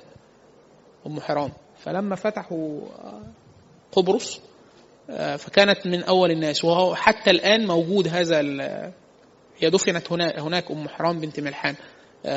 أم حرام. فلما فتحوا قبرص فكانت من أول الناس. وهو حتى الآن موجود هذا هي دفنت هنا هناك أم حرام بنت ملحان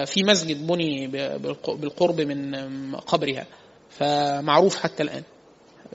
في مسجد بني بالقرب من قبرها. فمعروف حتى الآن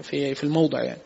في في الموضع يعني.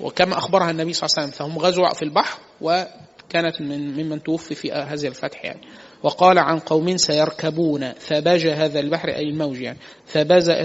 وكما أخبرها النبي صلى الله عليه وسلم فهم غزوا في البحر وكانت من ممن توفي في هذا الفتح يعني. وقال عن قوم سيركبون. ثباج هذا البحر أي الموج يعني.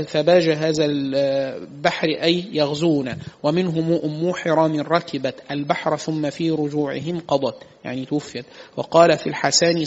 ثباج هذا البحر أي يغزون. ومنهم أم حرام ركبت. البحر ثم في رجوعهم قضت. يعني توفيت. وقال في الحسان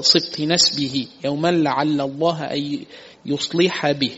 صبت نسبه يوما لعل الله أن يصلح به.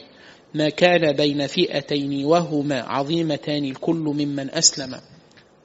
ما كان بين فئتين وهما عظيمتان الكل ممن أسلم.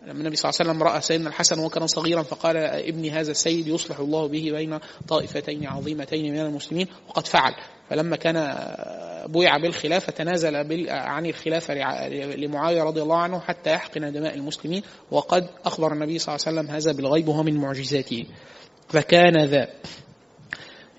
لما النبي صلى الله عليه وسلم رأى سيدنا الحسن وهو كان صغيرا فقال إبني هذا السيد يصلح الله به بين طائفتين عظيمتين من المسلمين. وقد فعل. فلما كان بويع بالخلافة تنازل عن الخلافة لمعاوية رضي الله عنه حتى يحقن دماء المسلمين. وقد أخبر النبي صلى الله عليه وسلم هذا بالغيب وهو من معجزاته. فكان ذا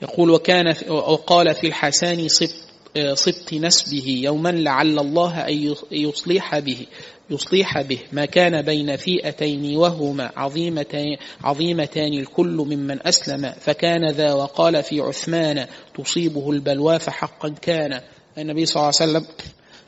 يقول وكان وقال في الحسان صبت صبت نسبه يوما لعل الله أن يصلح به. يصلح به. ما كان بين فئتين وهما عظيمتان, عظيمتان الكل ممن أسلم. فكان ذا وقال في عثمان تصيبه البلوى فحقا كان. النبي صلى الله عليه وسلم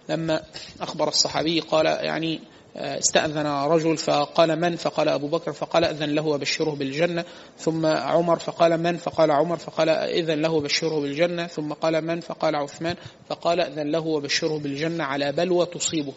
لما أخبر الصحابي قال يعني استأذن رجل فقال من؟ فقال أبو بكر. فقال أذن له وبشره بالجنة. ثم عمر فقال من؟ فقال عمر. فقال إذن له وبشره بالجنة. ثم قال من؟ فقال عثمان. فقال أذن له وبشره بالجنة. على بلوى تصيبه.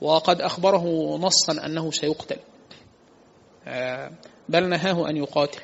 وقد أخبره نصا أنه سيقتل. بل نهاه أن يقاتل.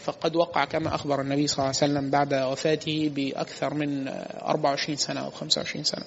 فقد وقع كما أخبر النبي صلى الله عليه وسلم بعد وفاته بأكثر من 24 سنة أو 25 سنة.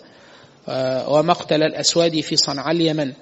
ومقتل الأسود في صنعاء اليمن.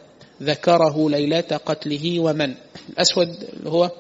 ذكره ليلة قتله ومن. الأسود هو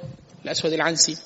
الأسود العنسي.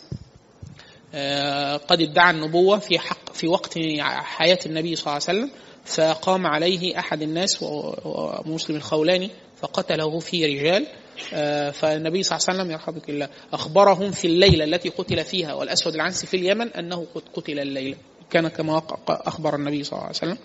آه، قد ادعى النبوة في حق في وقت حياة النبي صلى الله عليه وسلم. فقام عليه أحد الناس ومسلم الخولاني فقتله في رجال. آه، فالنبي صلى الله عليه وسلم يرحمك الله أخبرهم في الليلة التي قتل فيها والأسود العنسي في اليمن أنه قد قتل الليلة. كان كما أخبر النبي صلى الله عليه وسلم.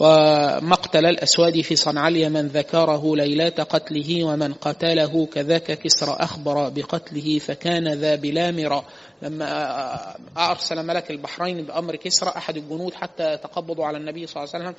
ومقتل الأسود في صنعاء اليمن ذكره ليلة قتله ومن قتله كذاك كسرى أخبر بقتله فكان ذا بلامرة لما أرسل ملك البحرين بأمر كسرى أحد الجنود حتى تقبضوا على النبي صلى الله عليه وسلم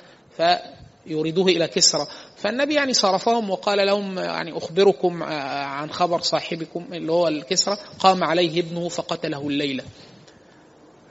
فيريدوه إلى كسرى. فالنبي يعني صرفهم وقال لهم يعني أخبركم عن خبر صاحبكم اللي هو الكسرى قام عليه ابنه فقتله الليلة.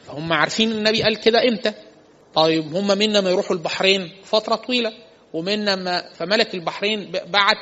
فهم عارفين النبي قال كده إمتى؟ طيب هم منا ما يروحوا البحرين فترة طويلة ومنا ما فملك البحرين بعت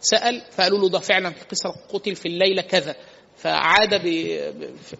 سأل فقالوا له ده فعلا في قصة قتل في الليلة كذا. فعاد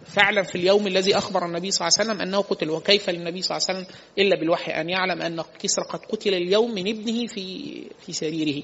فعلا في اليوم الذي أخبر النبي صلى الله عليه وسلم أنه قتل وكيف للنبي صلى الله عليه وسلم إلا بالوحي أن يعلم أن كسرى قد قتل اليوم من ابنه في في سريره.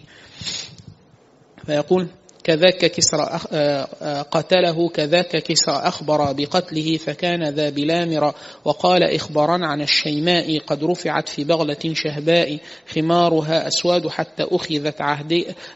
فيقول كذاك كسرى آه، آه، قتله كذاك كسرى أخبر بقتله فكان ذا بلامر وقال إخبارا عن الشيماء قد رفعت في بغلة شهباء خمارها أسواد حتى أخذت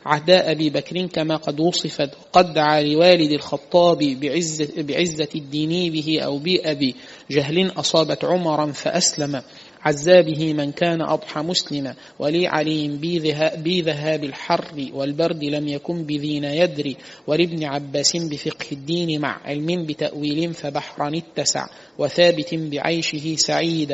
عهد أبي بكر كما قد وصفت قد دعا لوالد الخطاب بعزة, بعزة الدين به أو بأبي جهل أصابت عمرا فأسلم. عزى به من كان أضحى مسلما ولي عليم بي ذهاب الحر والبرد لم يكن بذين يدري ولابن عباس بفقه الدين مع علم بتأويل فبحرا اتسع وثابت بعيشه سعيد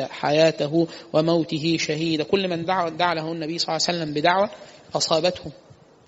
حياته وموته شهيد كل من دعا, دعا له النبي صلى الله عليه وسلم بدعوة أصابته.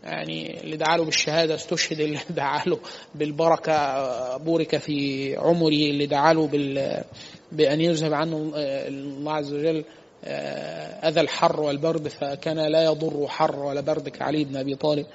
يعني اللي دعا له بالشهادة استشهد اللي دعا له بالبركة بورك في عمره اللي دعا له بال بأن يذهب عنه الله عز وجل آه، أذى الحر والبرد فكان لا يضر حر ولا برد كعلي بن أبي طالب.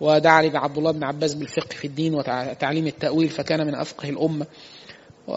ودعا لي عبد الله بن عباس بالفقه في الدين وتعليم التأويل فكان من أفقه الأمة. و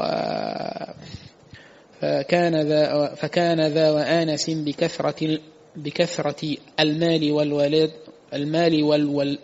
فكان ذا فكان ذا وآنس بكثرة بكثرة المال والولد المال والول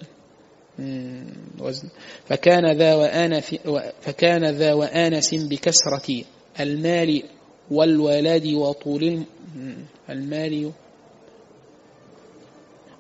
وزن. فكان ذا وآنس فكان ذا وآنس بكثرة المال والولد وطول المال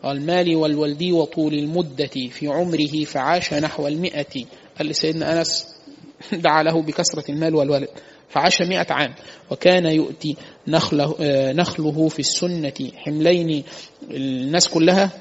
المال والولد وطول المدة في عمره فعاش نحو المئة. قال سيدنا أنس دعا له بكثرة المال والولد فعاش مئة عام. وكان يؤتي نخله, نخله في السنة حملين الناس كلها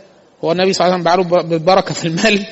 هو النبي صلى الله عليه وسلم بعله بالبركة في المال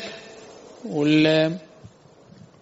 وال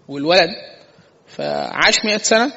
والولد. فعاش مئة سنة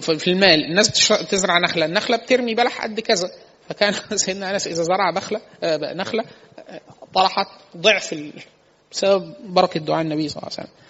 في المال. الناس تزرع نخلة. النخلة بترمي بلح قد كذا. فكان سيدنا أنس إذا زرع بخلة آه، نخلة آه، طرحت ضعف بسبب بركة دعاء النبي صلى الله عليه وسلم.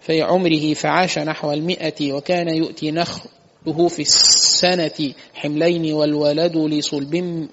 في عمره فعاش نحو المئة وكان يؤتي نخله في السنة حملين والولد لصلب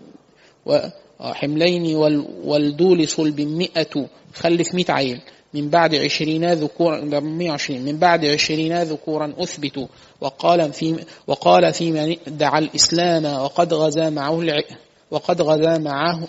وحملين والولد لصلب مئة خلف مئة عيل من بعد عشرين ذكورا 120 من بعد عشرين ذكورا أثبتوا. وقال في وقال في من ادعى الإسلام وقد غزا معه. وقد غزا معه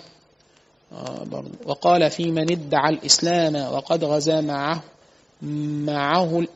آه وقال في من ادعى الإسلام وقد غزا معه معه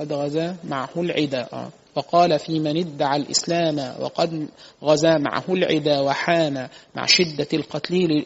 قد غزا معه العدا. آه. وقال في من ادعى الإسلام وقد غزا معه العدا وحان مع شدة القتل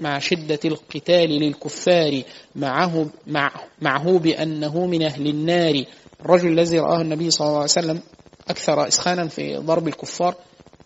مع شدة القتال للكفار معه معه بأنه من أهل النار. الرجل الذي رآه النبي صلى الله عليه وسلم أكثر إسخانا في ضرب الكفار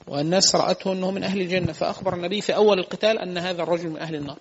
والناس رأته أنه من أهل الجنة. فأخبر النبي في أول القتال أن هذا الرجل من أهل النار.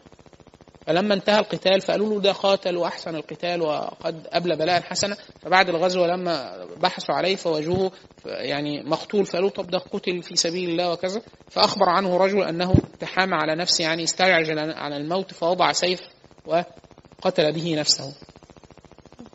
فلما انتهى القتال فقالوا له ده قاتل وأحسن القتال وقد أبلى بلاء حسنه فبعد الغزو لما بحثوا عليه فوجوه يعني مقتول. فقالوا طب ده قتل في سبيل الله وكذا. فأخبر عنه رجل أنه تحامى على نفسه يعني استعجل على الموت فوضع سيف وقتل به نفسه.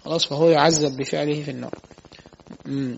خلاص فهو يعذب بفعله في النار.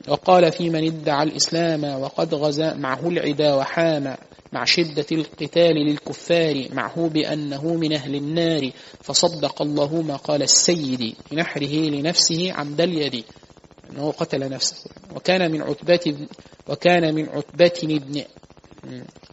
وقال في من ادعى الإسلام وقد غزا معه العدا وحام مع شدة القتال للكفار معه بأنه من أهل النار. فصدق الله ما قال السيد بنحره لنفسه عمد اليد أنه قتل نفسه. وكان من عتبات وكان من عتبات ابن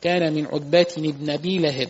كان من عتبات ابن أبي لهب.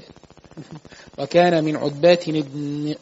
وكان من عتبات ابن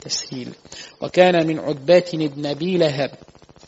تسهيل. وكان من عتبات ابن أبي لهب.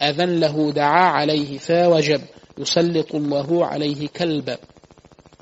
أذن له دعا عليه فوجب. يسلط الله عليه كلبا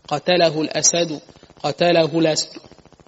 قتله الأسد قتله الأسد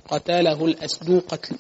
قتله الأسد قتل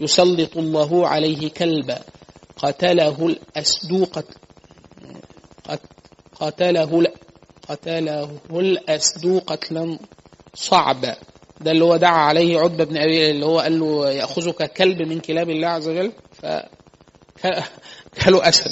يسلط الله عليه كلبا قتله الأسد قتل قتله قتله الأسد قتلا صعبا ده اللي هو دعا عليه عتبة بن أبي اللي هو قال له يأخذك كلب من كلاب الله عز وجل ف كلوا أسد.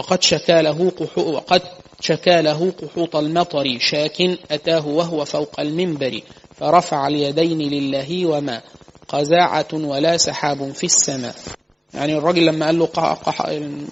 وقد شكى له وقد شكى له قحوط المطر شاك أتاه وهو فوق المنبر فرفع اليدين لله وما قزاعة ولا سحاب في السماء. يعني الراجل لما قال له قح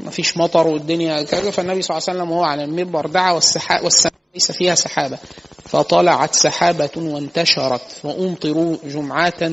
ما فيش مطر والدنيا كذا فالنبي صلى الله عليه وسلم وهو على المنبر دعا والسحاب والسماء ليس فيها سحابة. فطلعت سحابة وانتشرت فأمطروا جمعة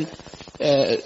آه،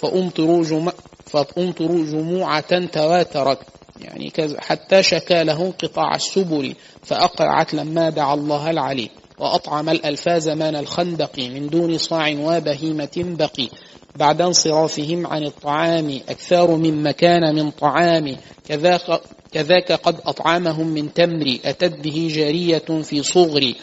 فأمطروا جمع فأمطروا جموعة تواترت. يعني كذا حتى شكى له انقطاع السبل فأقرعت لما دعا الله العلي وأطعم الألفا زمان الخندق من دون صاع وبهيمة بقي. بعد انصرافهم عن الطعام أكثر مما كان من طعام كذاك, كذاك قد أطعمهم من تمر أتت به جارية في صغر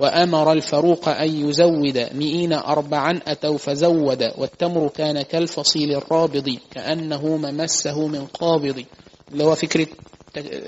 وأمر الفروق أن يزود مئين أربعا أتوا فزود والتمر كان كالفصيل الرابض كأنه ممسه من قابض. اللي هو فكرة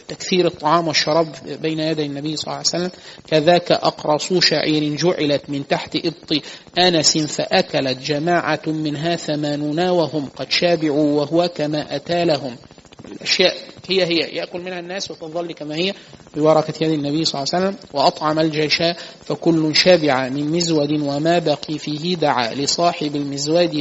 تكثير الطعام والشراب بين يدي النبي صلى الله عليه وسلم. كذاك أقرص شعير جعلت من تحت إبط أنس فأكلت جماعة منها ثمانون وهم قد شابعوا وهو كما أتى لهم. الأشياء هي هي يأكل منها الناس وتظل كما هي ببركة يد النبي صلى الله عليه وسلم وأطعم الجيشاء فكل شابع من مزود وما بقي فيه دعا لصاحب المزود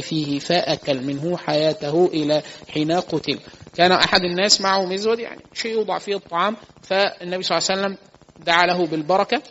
فيه فأكل منه حياته إلى حين قتل. كان أحد الناس معه مزود يعني شيء يوضع فيه الطعام فالنبي صلى الله عليه وسلم دعا له بالبركة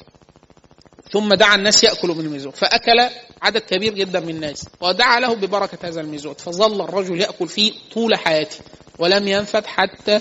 ثم دعا الناس يأكلوا من المزود فأكل عدد كبير جدا من الناس ودعا له ببركة هذا المزود فظل الرجل يأكل فيه طول حياته. ولم ينفد حتى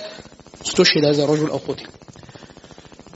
استشهد هذا الرجل أو قتل.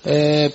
آه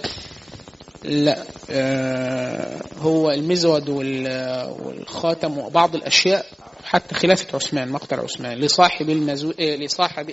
لا آه هو المزود والخاتم وبعض الأشياء حتى خلافة عثمان مقتل عثمان. لصاحب المزو... آه، لصاحب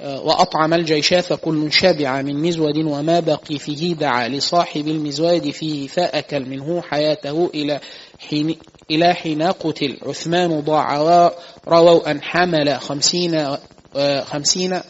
وأطعم الجيش فكل شبع من مزود وما بقي فيه دعا. لصاحب المزود فيه فأكل منه حياته إلى حين إلى حين قتل. عثمان ضاع رووا أن حمل خمسين خمسين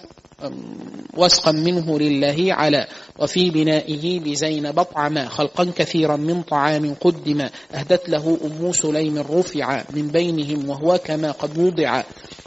وسقا منه لله على وفي بنائه لزينب طعما خلقا كثيرا من طعام قدم أهدت له أم سليم رفع من بينهم وهو كما قد وضع.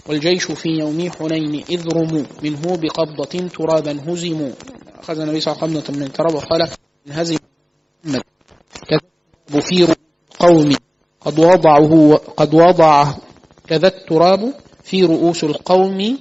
والجيش في يوم حنين إذ رموا منه بقبضة ترابا هزموا. أخذ النبي صلى الله عليه وسلم من تراب وقال هزم في قوم قد وضعه قد وضعه. كذا التراب في رؤوس القوم.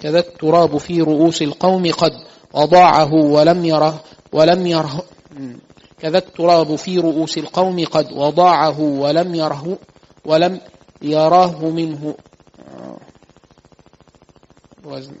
كذا التراب في رؤوس القوم قد وضاعه ولم يره ولم يره كذا التراب في رؤوس القوم قد وضاعه ولم يره ولم يراه منه. آه.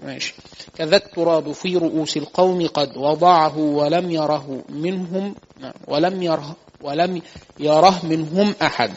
ماشي. كذا التراب في رؤوس القوم قد وضعه ولم يره منهم ولم يره ولم يره منهم أحد.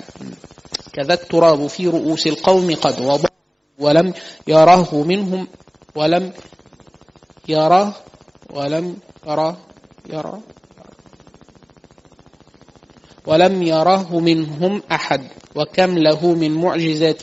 كذا التراب في رؤوس القوم قد وضعه ولم يراه منهم ولم يرى ولم يرى يرى ولم يراه منهم أحد وكم له من معجزات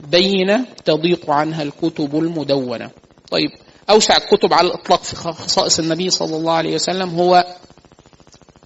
بينة تضيق عنها الكتب المدونة. طيب أوسع الكتب على الإطلاق في خصائص النبي صلى الله عليه وسلم هو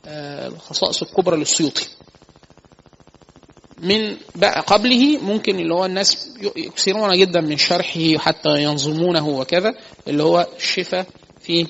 آه، الخصائص الكبرى للسيوطي. من بقى قبله ممكن اللي هو الناس يكثرون جدا من شرحه حتى ينظمونه وكذا اللي هو الشفاء في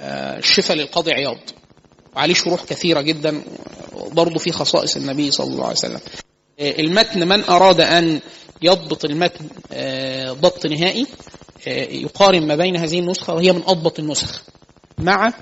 آه، الشفاء للقاضي عياض. وعليه شروح كثيرة جدا برضه في خصائص النبي صلى الله عليه وسلم. آه، المتن من أراد أن يضبط المتن آه، ضبط نهائي يقارن ما بين هذه النسخة وهي من أضبط النسخ مع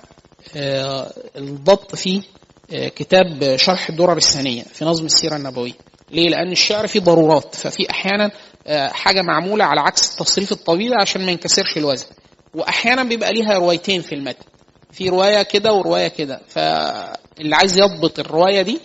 الضبط في كتاب شرح الدرر الثانية في نظم السيرة النبوية. ليه؟ لأن الشعر فيه ضرورات ففي أحيانا آه، حاجة معمولة على عكس التصريف الطويل عشان ما ينكسرش الوزن. وأحيانا بيبقى ليها روايتين في المتن. في رواية كده ورواية كده. فاللي عايز يضبط الرواية دي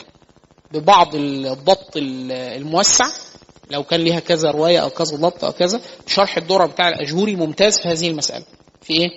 ببعض الضبط الموسع لو كان ليها كذا رواية أو كذا ضبط أو كذا شرح الدرر بتاع الأجهوري ممتاز في هذه المسألة. في إيه؟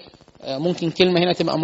آه، ممكن كلمة هنا تبقى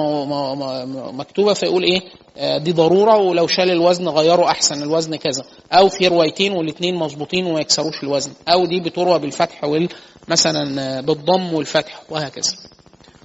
مكتوبة فيقول إيه؟ آه، دي ضرورة ولو شال الوزن غيره أحسن الوزن كذا. أو في روايتين والاثنين مظبوطين وما يكسروش الوزن. أو دي بتروى بالفتح وال مثلا آه، بالضم والفتح وهكذا.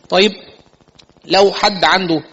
طيب لو حد عنده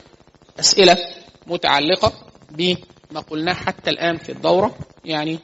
أسئلة متعلقة بما قلناه حتى الآن في الدورة يعني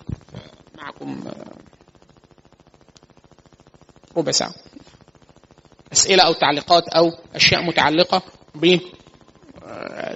معكم ربع ساعة. أسئلة أو تعليقات أو أشياء متعلقة ب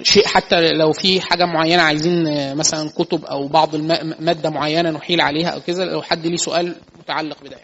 شيء حتى لو في حاجة معينة عايزين مثلا كتب أو بعض مادة معينة نحيل عليها أو كذا لو حد ليه سؤال متعلق بده.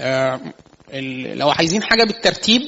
آه، لو عايزين حاجة بالترتيب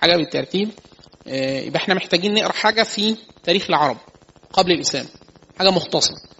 حاجة بالترتيب آه، يبقى إحنا محتاجين نقرأ حاجة في تاريخ العرب قبل الإسلام حاجة مختصرة آه،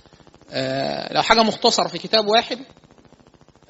لو حاجة مختصرة في كتاب واحد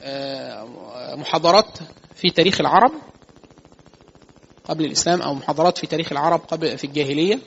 آه، محاضرات في تاريخ العرب قبل الإسلام أو محاضرات في تاريخ العرب قبل في الجاهلية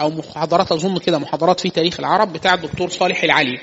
أو محاضرات أظن كده محاضرات في تاريخ العرب بتاع الدكتور صالح العلي.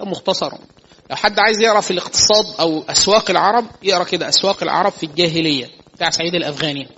مختصر. لو حد عايز يقرأ في الاقتصاد أو أسواق العرب يقرأ كده أسواق العرب في الجاهلية بتاع سعيد الأفغاني.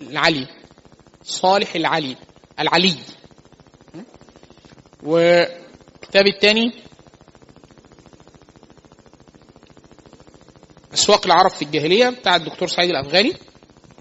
العلي صالح العلي العلي. والكتاب الثاني أسواق العرب في الجاهلية بتاع الدكتور سعيد الأفغاني.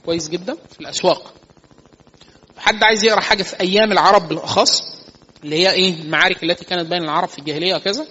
كويس جدا في الأسواق. حد عايز يقرأ حاجة في أيام العرب بالأخص؟ اللي هي إيه المعارك التي كانت بين العرب في الجاهلية وكذا؟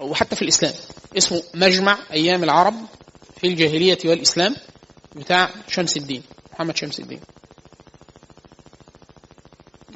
وحتى في الإسلام. اسمه مجمع أيام العرب في الجاهلية والإسلام بتاع شمس الدين. محمد شمس الدين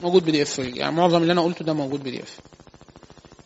موجود PDF يعني معظم اللي أنا قلته ده موجود PDF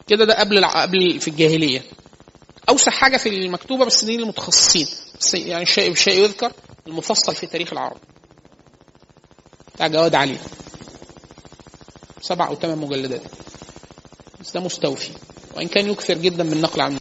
كده ده قبل قبل في الجاهلية. اوسع حاجة في المكتوبة بس دي للمتخصصين بس يعني الشيء بالشيء يذكر المفصل في تاريخ العرب. بتاع جواد علي. سبع أو ثمان مجلدات. بس ده مستوفي. وإن كان يكثر جدا من النقل عنه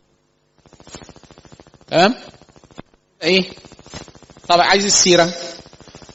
تمام؟ إيه؟ طب عايز السيرة.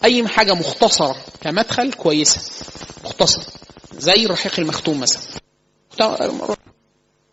أي حاجة مختصرة كمدخل كويسة. مختصر زي الرحيق المختوم مثلا.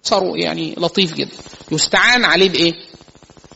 صاروا يعني لطيف جدا. يستعان عليه بإيه؟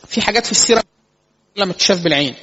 في حاجات في السيرة لما تشاف بالعين.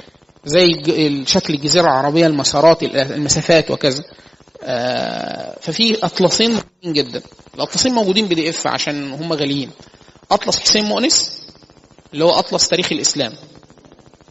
زي شكل الجزيرة العربية المسارات المسافات وكذا. آه، ففي أطلسين مهمين جدا. الأطلسين موجودين بي دي إف عشان هم غاليين. أطلس حسين مؤنس اللي هو أطلس تاريخ الإسلام.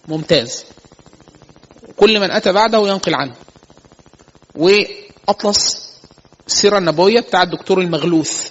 ممتاز. كل من أتى بعده ينقل عنه. وأطلس السيره النبوية بتاع الدكتور المغلوث.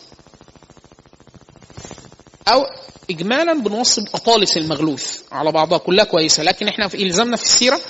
أو اجمالا بنوصف اطالس المغلوث على بعضها كلها كويسة. لكن إحنا في إلزامنا في السيرة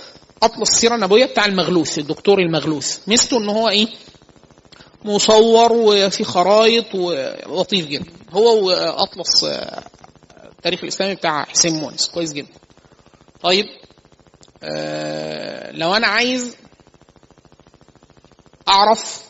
أطلس السيره النبوية بتاع المغلوث الدكتور المغلوث. ميزته ان هو إيه؟ مصور وفي خرايط ولطيف جدا. هو وأطلس التاريخ الإسلامي بتاع حسين مونس. كويس جدا. طيب آه لو أنا عايز أعرف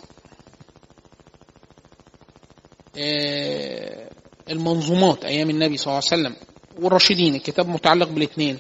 آه المنظومات أيام النبي صلى الله عليه وسلم والراشدين الكتاب متعلق بالاثنين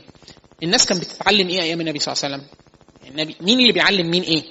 الناس كانت بتتعلم إيه أيام النبي صلى الله عليه وسلم؟ النبي مين اللي بيعلم مين إيه؟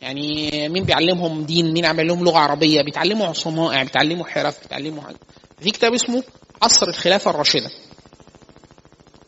يعني مين بيعلمهم دين؟ مين عمل لهم لغة عربية؟ بيتعلموا صنائع بيتعلموا حرف بيتعلموا حاجة. في كتاب اسمه عصر الخلافة الراشدة.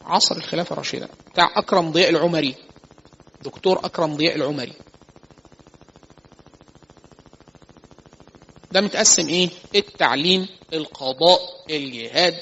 عصر الخلافة الراشدة. بتاع أكرم ضياء العمري. دكتور أكرم ضياء العمري. ده متقسم إيه؟ التعليم القضاء الجهاد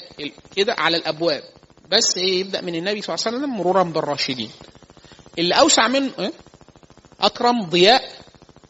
كده على الأبواب. بس إيه؟ يبدأ من النبي صلى الله عليه وسلم مرورا بالراشدين. اللي أوسع منه إيه؟ أكرم ضياء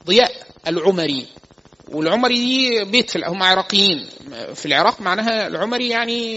ضياء العمري. والعمري دي بيت في هم عراقيين. في العراق معناها العمري يعني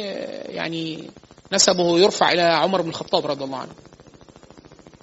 يعني نسبه يرفع إلى عمر بن الخطاب رضي الله عنه.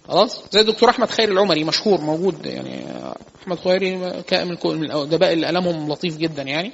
خلاص؟ زي الدكتور أحمد خير العمري مشهور موجود يعني أحمد خيري من الأدباء اللي قلمهم لطيف جدا يعني.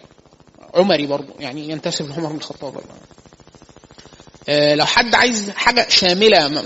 عمري برضه يعني ينتسب لعمر بن الخطاب آه لو حد عايز حاجة شاملة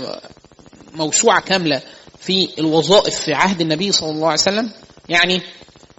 موسوعة كاملة في الوظائف في عهد النبي صلى الله عليه وسلم يعني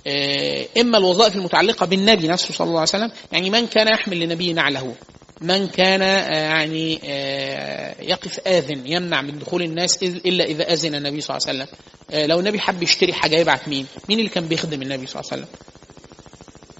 آه إما الوظائف المتعلقة بالنبي نفسه صلى الله عليه وسلم يعني من كان يحمل لنبي نعله من كان آه يعني آه يقف آذن يمنع من دخول الناس إلا إذا أذن النبي صلى الله عليه وسلم. آه لو النبي حب يشتري حاجة يبعت مين؟ مين اللي كان بيخدم النبي صلى الله عليه وسلم؟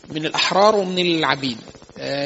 من الأحرار ومن العبيد.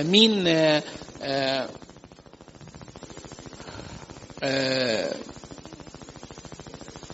مين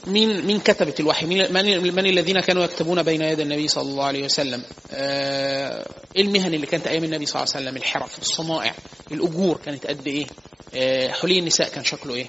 مين مين كتبت الوحي؟ مين من, من الذين كانوا يكتبون بين يدي النبي صلى الله عليه وسلم؟ إيه المهن اللي كانت أيام النبي صلى الله عليه وسلم؟ الحرف، الصنائع، الأجور كانت قد إيه؟ حلي النساء كان شكله إيه؟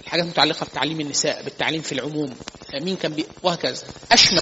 الحاجات المتعلقة بتعليم النساء، بالتعليم في العموم، مين كان بي وهكذا. أشمل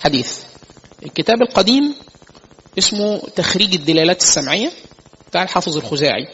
حديث. الكتاب القديم اسمه تخريج الدلالات السمعية بتاع الحافظ الخزاعي.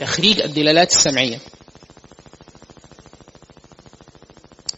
تخريج الدلالات السمعية.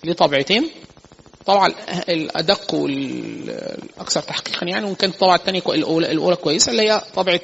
ليه طبعتين طبعا الأدق والأكثر تحقيقا يعني وإن كانت الطبعة الثانية الأولى, الأولى كويسة اللي هي طبعة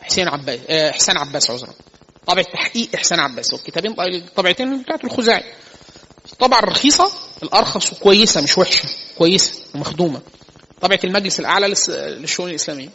حسين عباس إحسان عباس عذرا. طبعة تحقيق إحسان عباس والكتابين الطبعتين بتاعت الخزاعي. الطبعة الرخيصة الأرخص وكويسة مش وحشة كويسة ومخدومة. طبعة المجلس الأعلى للشؤون الإسلامية.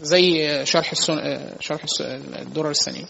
زي شرح السن... شرح الدرر الثانية.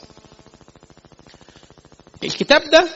الكتاب ده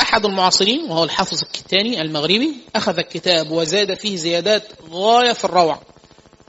أحد المعاصرين وهو الحافظ الكتاني المغربي أخذ الكتاب وزاد فيه زيادات غاية في الروعة.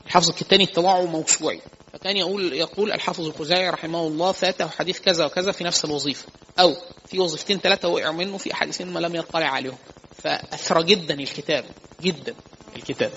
الحافظ الكتاني اطلاعه موسوعي كان يقول يقول الحافظ الخزاعي رحمه الله فاته حديث كذا وكذا في نفس الوظيفة. أو في وظيفتين ثلاثة وقع منه في حديثين ما لم يطلع عليهم. فاثرى جدا الكتاب جدا الكتاب.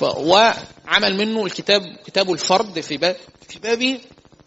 وعمل منه الكتاب كتاب الفرد في باب في باب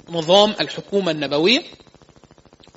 نظام الحكومة النبوية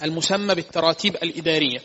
المسمى بالتراتيب الإدارية.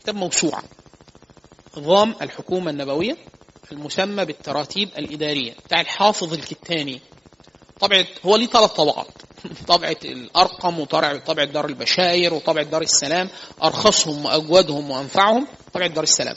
كتاب موسوعه نظام الحكومة النبوية المسمى بالتراتيب الإدارية. بتاع الحافظ الكتاني. طبعة هو ليه ثلاث طبعات طبعة الأرقم وطبعة دار البشاير وطبعة دار السلام. أرخصهم وأجودهم وأنفعهم طبعة دار السلام.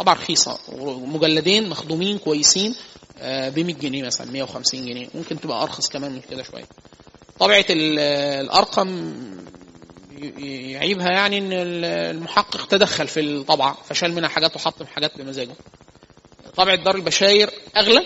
طبعا رخيصة. مجلدين مخدومين كويسين ب 100 جنيه مثلا 150 جنيه. ممكن تبقى أرخص كمان من كده شوية. طبعة الأرقم يعيبها يعني إن المحقق تدخل في الطبعة فشال منها حاجات وحط حاجات بمزاجه طبعة دار البشاير أغلى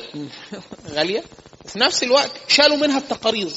غالية. وفي نفس الوقت شالوا منها التقارير.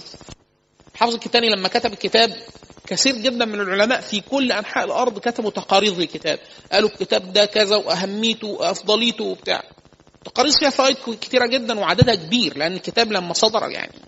حافظ الكتاني لما كتب الكتاب كثير جدا من العلماء في كل أنحاء الأرض كتبوا تقارير للكتاب قالوا الكتاب ده كذا وأهميته وأفضليته وبتاع. تقارير فيها فوائد كتيرة جدا وعددها كبير لأن الكتاب لما صدر يعني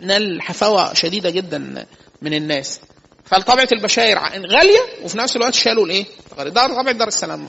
نال حفاوة شديدة جدا من الناس. فطبعه البشاير غالية وفي نفس الوقت شالوا الإيه؟ ده طبعه دار السلام.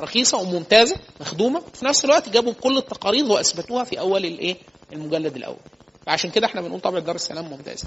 رخيصة وممتازة مخدومة. في نفس الوقت جابوا كل التقارير وأثبتوها في أول الإيه؟ المجلد الأول. فعشان كده إحنا بنقول طبعا دار السلام ممتاز.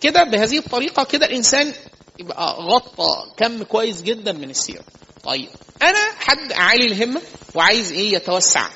كده بهذه الطريقة كده الإنسان يبقى غطى كم كويس جدا من السيرة. طيب أنا حد عالي الهمة وعايز إيه يتوسع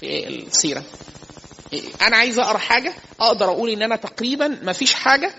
في السيرة؟ أنا عايز أقرأ حاجة أقدر أقول إن أنا تقريبا ما فيش حاجة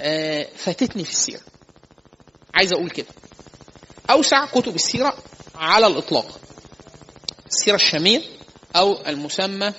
آه، فاتتني في السيرة. عايز أقول كده. أوسع كتب السيرة على الإطلاق. السيرة الشاميه أو المسمى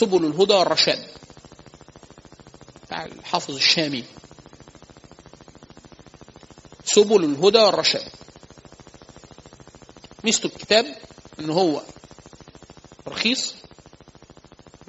بسبل الهدى والرشاد. بتاع الحافظ الشامي. سبل الهدى والرشاد. ميزته الكتاب إن هو رخيص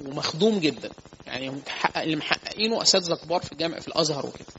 ومخدوم جدا. يعني اللي محققينه أساتذة كبار في الجامع في الأزهر وكده.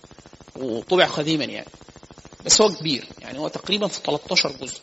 وطبع قديما يعني. بس هو كبير. يعني هو تقريبا في 13 جزء.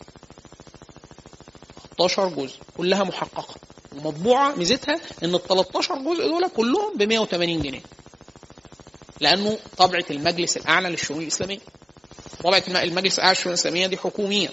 13 جزء. كلها محققة. ومطبوعه ميزتها إن ال 13 جزء دول كلهم ب 180 جنيه. لأنه طبعه المجلس الأعلى للشؤون الإسلامية. طبعه المجلس الأعلى للشؤون الإسلامية دي حكومية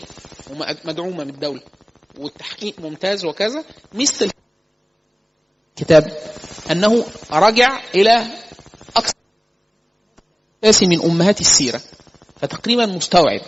ومدعومه من الدولة. والتحقيق ممتاز وكذا. ميزه الكتاب أنه رجع إلى أكثر من أمهات السيرة. فتقريبا مستوعب.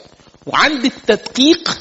وعند التدقيق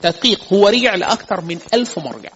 تدقيق هو رجع لأكثر من ألف مرجع.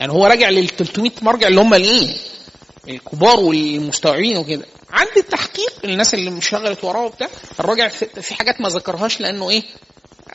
يعني هو راجع لل 300 مرجع اللي هم الايه؟ الكبار والمستوعبين وكده. عند التحقيق الناس اللي مشغلت وراه وبتاع. الراجع في حاجات ما ذكرهاش لأنه إيه؟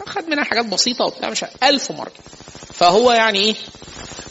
خد منها حاجات بسيطة وبتاع مش ألف مرجع. فهو يعني إيه؟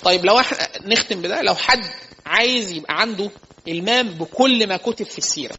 طيب لو إحنا نختم بده لو حد عايز يبقى عنده إلمام بكل ما كتب في السيرة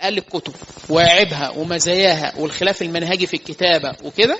قال الكتب وعيبها ومزاياها والخلاف المنهجي في الكتابة وكده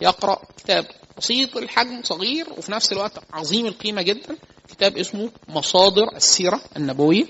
يقرأ كتاب بسيط الحجم صغير وفي نفس الوقت عظيم القيمة جدا. كتاب اسمه مصادر السيرة النبوية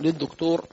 للدكتور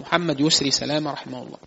محمد يسري سلامة رحمه الله.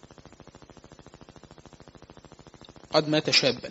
قد مات شابا.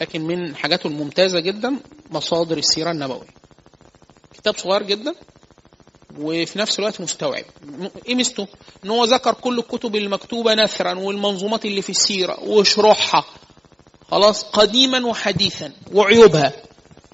لكن من حاجاته الممتازة جدا مصادر السيرة النبوية. كتاب صغير جدا وفي نفس الوقت مستوعب. إيه ميزته؟ إن هو ذكر كل الكتب المكتوبة نثرا والمنظومات اللي في السيرة وشروحها خلاص قديما وحديثا وعيوبها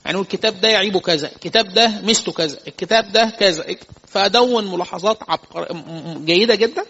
يعني الكتاب ده يعيبه كذا الكتاب ده ميزته كذا الكتاب ده كذا فدون ملاحظات عبقر... جيدة جدا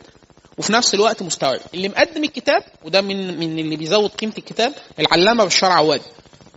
وفي نفس الوقت مستوعب اللي مقدم الكتاب وده من من اللي بيزود قيمة الكتاب العلامة بشار عواد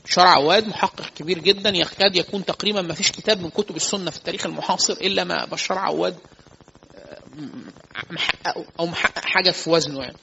بشار عواد محقق كبير جدا يكاد يكون تقريبا ما فيش كتاب من كتب السنة في التاريخ المحاصر إلا ما بشار عواد آه، محققه أو محقق حاجة في وزنه يعني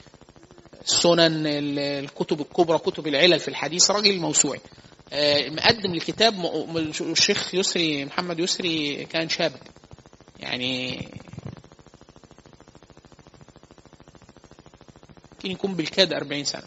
سنن الكتب الكبرى كتب العلل في الحديث راجل موسوعي. آه، مقدم الكتاب الشيخ يسري محمد يسري كان شاب يعني يمكن يكون بالكاد 40 سنة.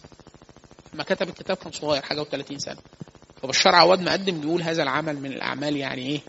لما كتب الكتاب كان صغير حاجة و30 سنة. فبشار عواد مقدم بيقول هذا العمل من الأعمال يعني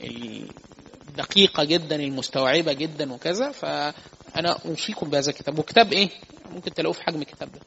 إيه الدقيقة جدا المستوعبة جدا وكذا. فأنا أوصيكم بهذا الكتاب. وكتاب إيه؟ ممكن تلاقوه في حجم الكتاب ده.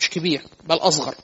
مش كبير بل أصغر.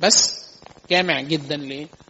بس جامع جدا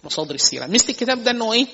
لمصادر السيرة. مثل الكتاب ده إنه إيه؟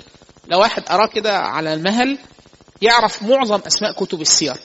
لو واحد قراه كده على المهل يعرف معظم أسماء كتب السير.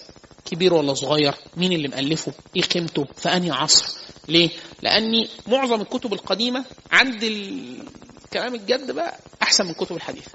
كبير ولا صغير؟ مين اللي مؤلفه؟ إيه قيمته؟ في أنهي عصر؟ ليه؟ لأني معظم الكتب القديمة عند الكلام الجد بقى أحسن من الكتب الحديثه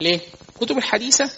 ليه؟ الكتب الحديثة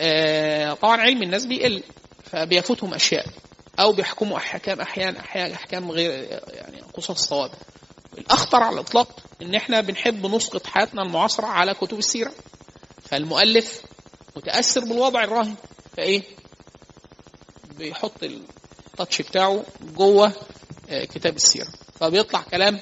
آه طبعا علم الناس بيقل فبيفوتهم أشياء. أو بيحكموا احكام أحيانا أحيانا أحكام غير يعني قصص صواب الأخطر على الإطلاق إن إحنا بنحب نسقط حياتنا المعاصرة على كتب السيرة. فالمؤلف متأثر بالوضع الراهن. فإيه؟ بيحط التاتش بتاعه جوه آه، كتاب السيرة. فبيطلع كلام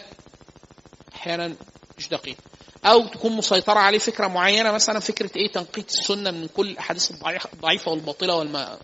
أحيانا مش دقيق. أو تكون مسيطرة عليه فكرة معينة مثلا فكرة إيه؟ تنقيط السنة من كل الأحاديث الضعيفة والباطلة والما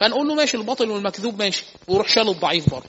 فنقول له ماشي الباطل والمكذوب ماشي. ويروح شال الضعيف برضه.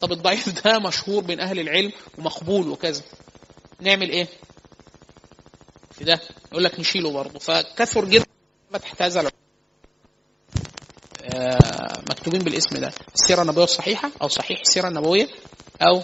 طب الضعيف ده مشهور بين أهل العلم ومقبول وكذا. نعمل إيه؟ في ده. يقول لك نشيله برضه. فكثر جدا تحت هذا آه، مكتوبين بالاسم ده. السيرة النبوية الصحيحة أو صحيح السيرة النبوية أو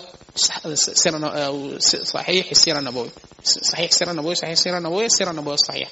السيرة أو صحيح السيرة النبوية. صحيح السيرة النبوية صحيح السيرة النبوية السيرة النبوية الصحيحة.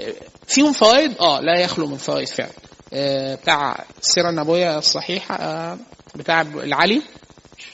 آه، فيهم فوائد؟ آه لا يخلو من فوائد فعلا. بتاع السيره النبوية الصحيحة بتاع العلي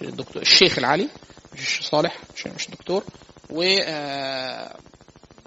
الدكتور الشيخ العلي مش صالح مش مش دكتور و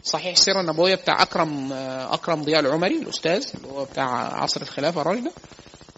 صحيح السيره النبوية بتاع أكرم أكرم ضياء العمري الأستاذ اللي هو بتاع عصر الخلافة الراشده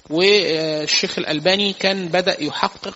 والشيخ الألباني كان بدأ يحقق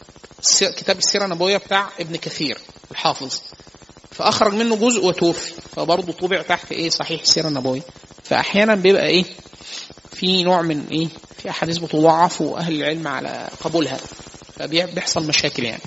كتاب السيرة النبوية بتاع ابن كثير الحافظ. فأخرج منه جزء وتوفي فبرضه طبع تحت إيه صحيح السيره النبوية. فأحيانا بيبقى إيه في نوع من إيه؟ في أحاديث بتضعف واهل العلم على قبولها. فبيحصل مشاكل يعني.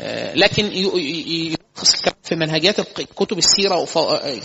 آه، لكن يلخص في منهجيات كتب السيرة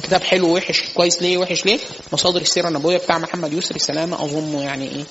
كتاب حلو وحش كويس ليه؟ وحش ليه؟ مصادر السيرة النبوية بتاع محمد يسري سلامه أظن يعني إيه؟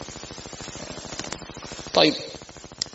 طيب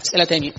أسئلة تانية.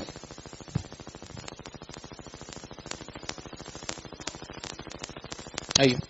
أيوه.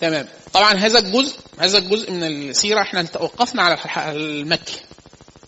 تمام. طبعا هذا الجزء هذا الجزء من السيرة إحنا توقفنا على المكي.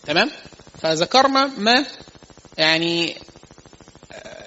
تمام؟ فذكرنا ما يعني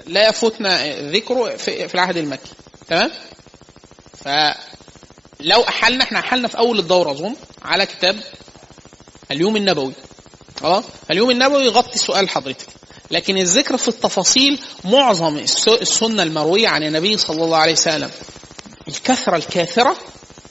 لا يفوتنا ذكره في العهد المكي. تمام؟ فلو أحلنا إحنا أحلنا في أول الدورة أظن على كتاب اليوم النبوي. آه اليوم النبوي يغطي سؤال حضرتك. لكن الذكر في التفاصيل معظم السنة المروية عن النبي صلى الله عليه وسلم. الكثرة الكاثرة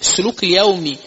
السلوك اليومي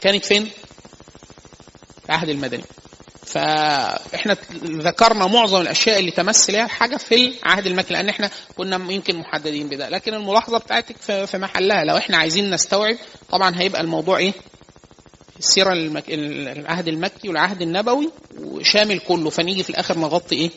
كانت فين؟ في العهد المدني. فإحنا ذكرنا معظم الأشياء اللي تمس لها حاجة في العهد المكي لأن إحنا كنا يمكن محددين بده. لكن الملاحظة بتاعتك في محلها لو إحنا عايزين نستوعب طبعا هيبقى الموضوع إيه؟ السيرة المك... العهد المكي والعهد النبوي وشامل كله. فنيجي في الآخر نغطي إيه؟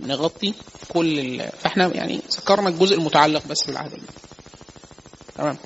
نغطي كل ال... فإحنا يعني ذكرنا الجزء المتعلق بس بالعهد المكي. تمام.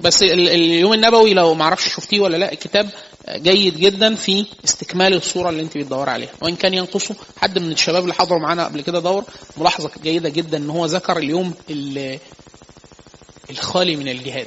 بس اليوم النبوي لو ما أعرفش شفتيه ولا لا الكتاب جيد جدا في استكمال الصورة اللي انت بتدور عليها. وإن كان ينقصه حد من الشباب اللي حضروا معانا قبل كده دور ملاحظة جيدة جدا إن هو ذكر اليوم الخالي من الجهاد.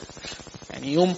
يعني يوم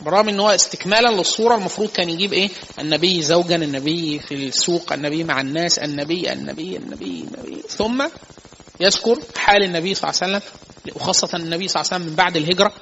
برغم إن هو استكمالا للصورة المفروض كان يجيب إيه؟ النبي زوجا النبي في السوق النبي مع الناس النبي النبي النبي, النبي. ثم يذكر حال النبي صلى الله عليه وسلم وخاصة النبي صلى الله عليه وسلم من بعد الهجرة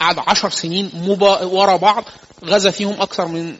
قعد عشر سنين مبا ورا بعض غزا فيهم أكثر من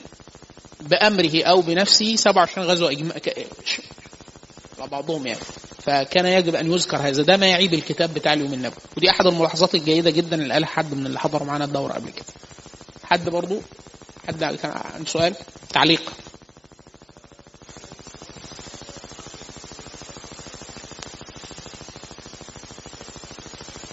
بأمره أو بنفسه 27 غزوة إجماع بعضهم يعني. فكان يجب أن يذكر هذا. ده ما يعيب الكتاب بتاع اليوم النبوي. ودي أحد الملاحظات الجيدة جدا اللي قالها حد من اللي حضروا معانا الدورة قبل كده. حد برضو؟ حد كان عنده سؤال؟ تعليق.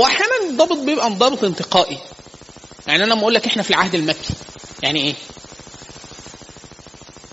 هو أحيانا الضابط بيبقى ضابط انتقائي. يعني أنا لما أقول لك إحنا في العهد المكي يعني إيه؟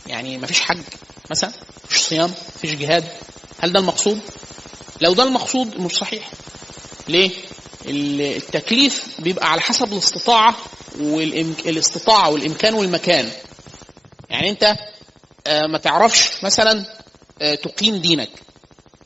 يعني مفيش حج مثلا؟ مفيش صيام؟ مفيش جهاد؟ هل ده المقصود؟ لو ده المقصود مش صحيح. ليه؟ التكليف بيبقى على حسب الاستطاعة والاستطاعة والإمكان والمكان. يعني أنت آه، ما تعرفش مثلا آه، تقيم دينك.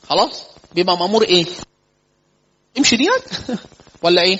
خلاص؟ بيبقى مأمور إيه؟ امشي دينك. ولا إيه؟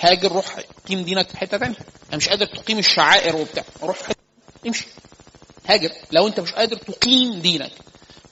هاجر روح قيم دينك في حتة ثانية أنا مش قادر تقيم الشعائر وبتاع. روح حتة. امشي. هاجر. لو انت مش قادر تقيم دينك.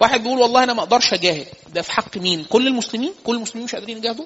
واحد بيقول والله أنا ما أقدرش أجاهد. ده في حق مين؟ كل المسلمين؟ كل المسلمين مش قادرين يجاهدوا؟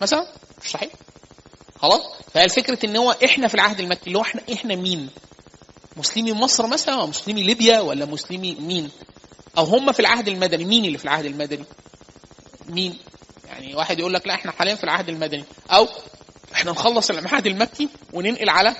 مثلا؟ مش صحيح. خلاص؟ فهي الفكرة إن هو إحنا في العهد المكي. اللي هو إحنا إحنا مين؟ مسلمي مصر مثلا ولا مسلمي ليبيا ولا مسلمي مين؟ أو هم في العهد المدني. مين اللي في العهد المدني؟ مين؟ يعني واحد يقول لك لا إحنا حاليا في العهد المدني. أو إحنا نخلص العهد المكي وننقل على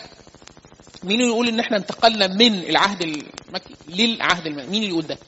مين يقول إن إحنا انتقلنا من العهد المكي للعهد المدني؟ مين اللي يقول ده؟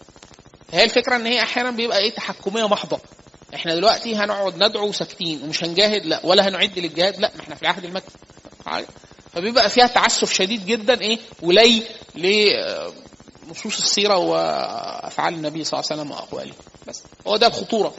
هي الفكرة إن هي أحيانا بيبقى إيه تحكمية محضة. إحنا دلوقتي هنقعد ندعو ساكتين ومش هنجاهد لا ولا هنعد للجهاد لا ما إحنا في العهد المكي. فبيبقى فيها تعسف شديد جدا إيه ولي لنصوص السيرة وأفعال النبي صلى الله عليه وسلم وأقواله. بس هو ده الخطورة.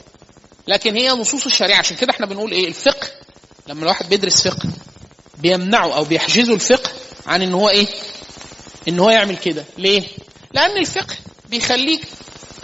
لكن هي نصوص الشريعة. عشان كده إحنا بنقول إيه؟ الفقه لما الواحد بيدرس فقه بيمنعه أو بيحجزه الفقه عن إن هو إيه؟ إن هو يعمل كده. ليه؟ لأن الفقه بيخليك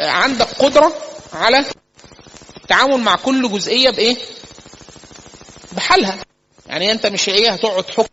عندك قدرة على التعامل مع كل جزئية بإيه؟ بحالها. يعني أنت مش إيه؟ هتقعد حكم.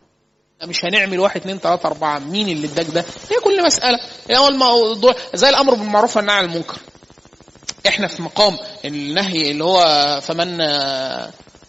مش هنعمل واحد اثنين ثلاثة أربعة مين اللي اداك ده؟ هي كل مسألة. هو الموضوع زي الأمر بالمعروف والنهي عن المنكر. إحنا في مقام النهي اللي هو فمن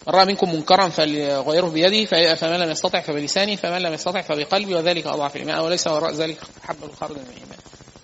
رأى منكم منكرا فليغيره بيده فمن لم يستطع فبلسانه فمن لم يستطع فبقلبه وذلك أضعف الإيمان وليس وراء ذلك حب الخردل من الإيمان.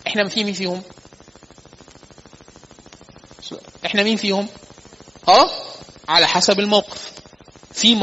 إحنا في مين فيهم؟ إحنا مين فيهم؟ آه على حسب الموقف. في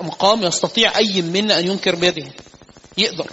مقام يستطيع أي منا أن ينكر بيده. يقدر.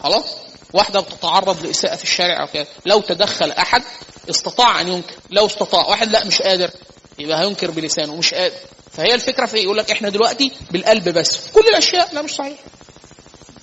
خلاص؟ واحدة بتتعرض لإساءة في الشارع أو كده. لو تدخل أحد استطاع أن ينكر. لو استطاع. واحد لا مش قادر. يبقى هينكر بلسانه. مش قادر. فهي الفكرة في إيه؟ يقول لك إحنا دلوقتي بالقلب بس. كل الأشياء. لا مش صحيح.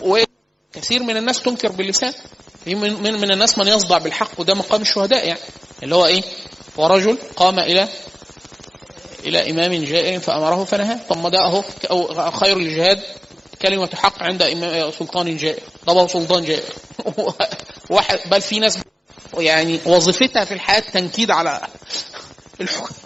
وكثير من الناس تنكر باللسان. في من, من, الناس من يصدع بالحق وده مقام الشهداء يعني. اللي هو إيه؟ ورجل قام إلى إلى إمام جائر فأمره فنهاه طب ده أهو خير الجهاد. كلمة حق عند سلطان جائر. طب سلطان جائر. واحد بل في ناس يعني وظيفتها في الحياة تنكيد على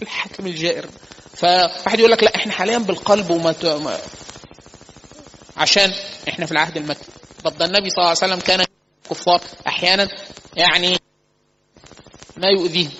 الحاكم الجائر. فواحد يقول لك لا إحنا حاليا بالقلب وما عشان إحنا في العهد المكي طب ده النبي صلى الله عليه وسلم كان كفار. أحيانا يعني ما يؤذيهم.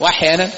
واحيانا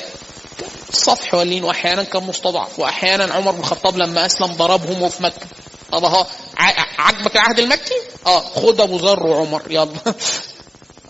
السطح واللين واحيانا كان مستضعف واحيانا عمر بن الخطاب لما أسلم ضربهم في مكة. طب اهو عجبك العهد المكي؟ آه خد أبو ذر وعمر يلا.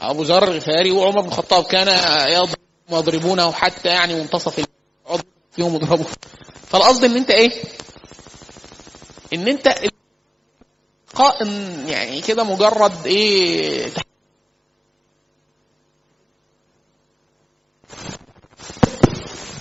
أبو ذر الغفاري وعمر بن الخطاب كان يضربونه حتى يعني منتصف فيهم يضربوا فالقصد إن أنت إيه؟ إن أنت قائم يعني كده مجرد إيه؟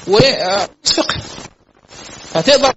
وفقه فتقدر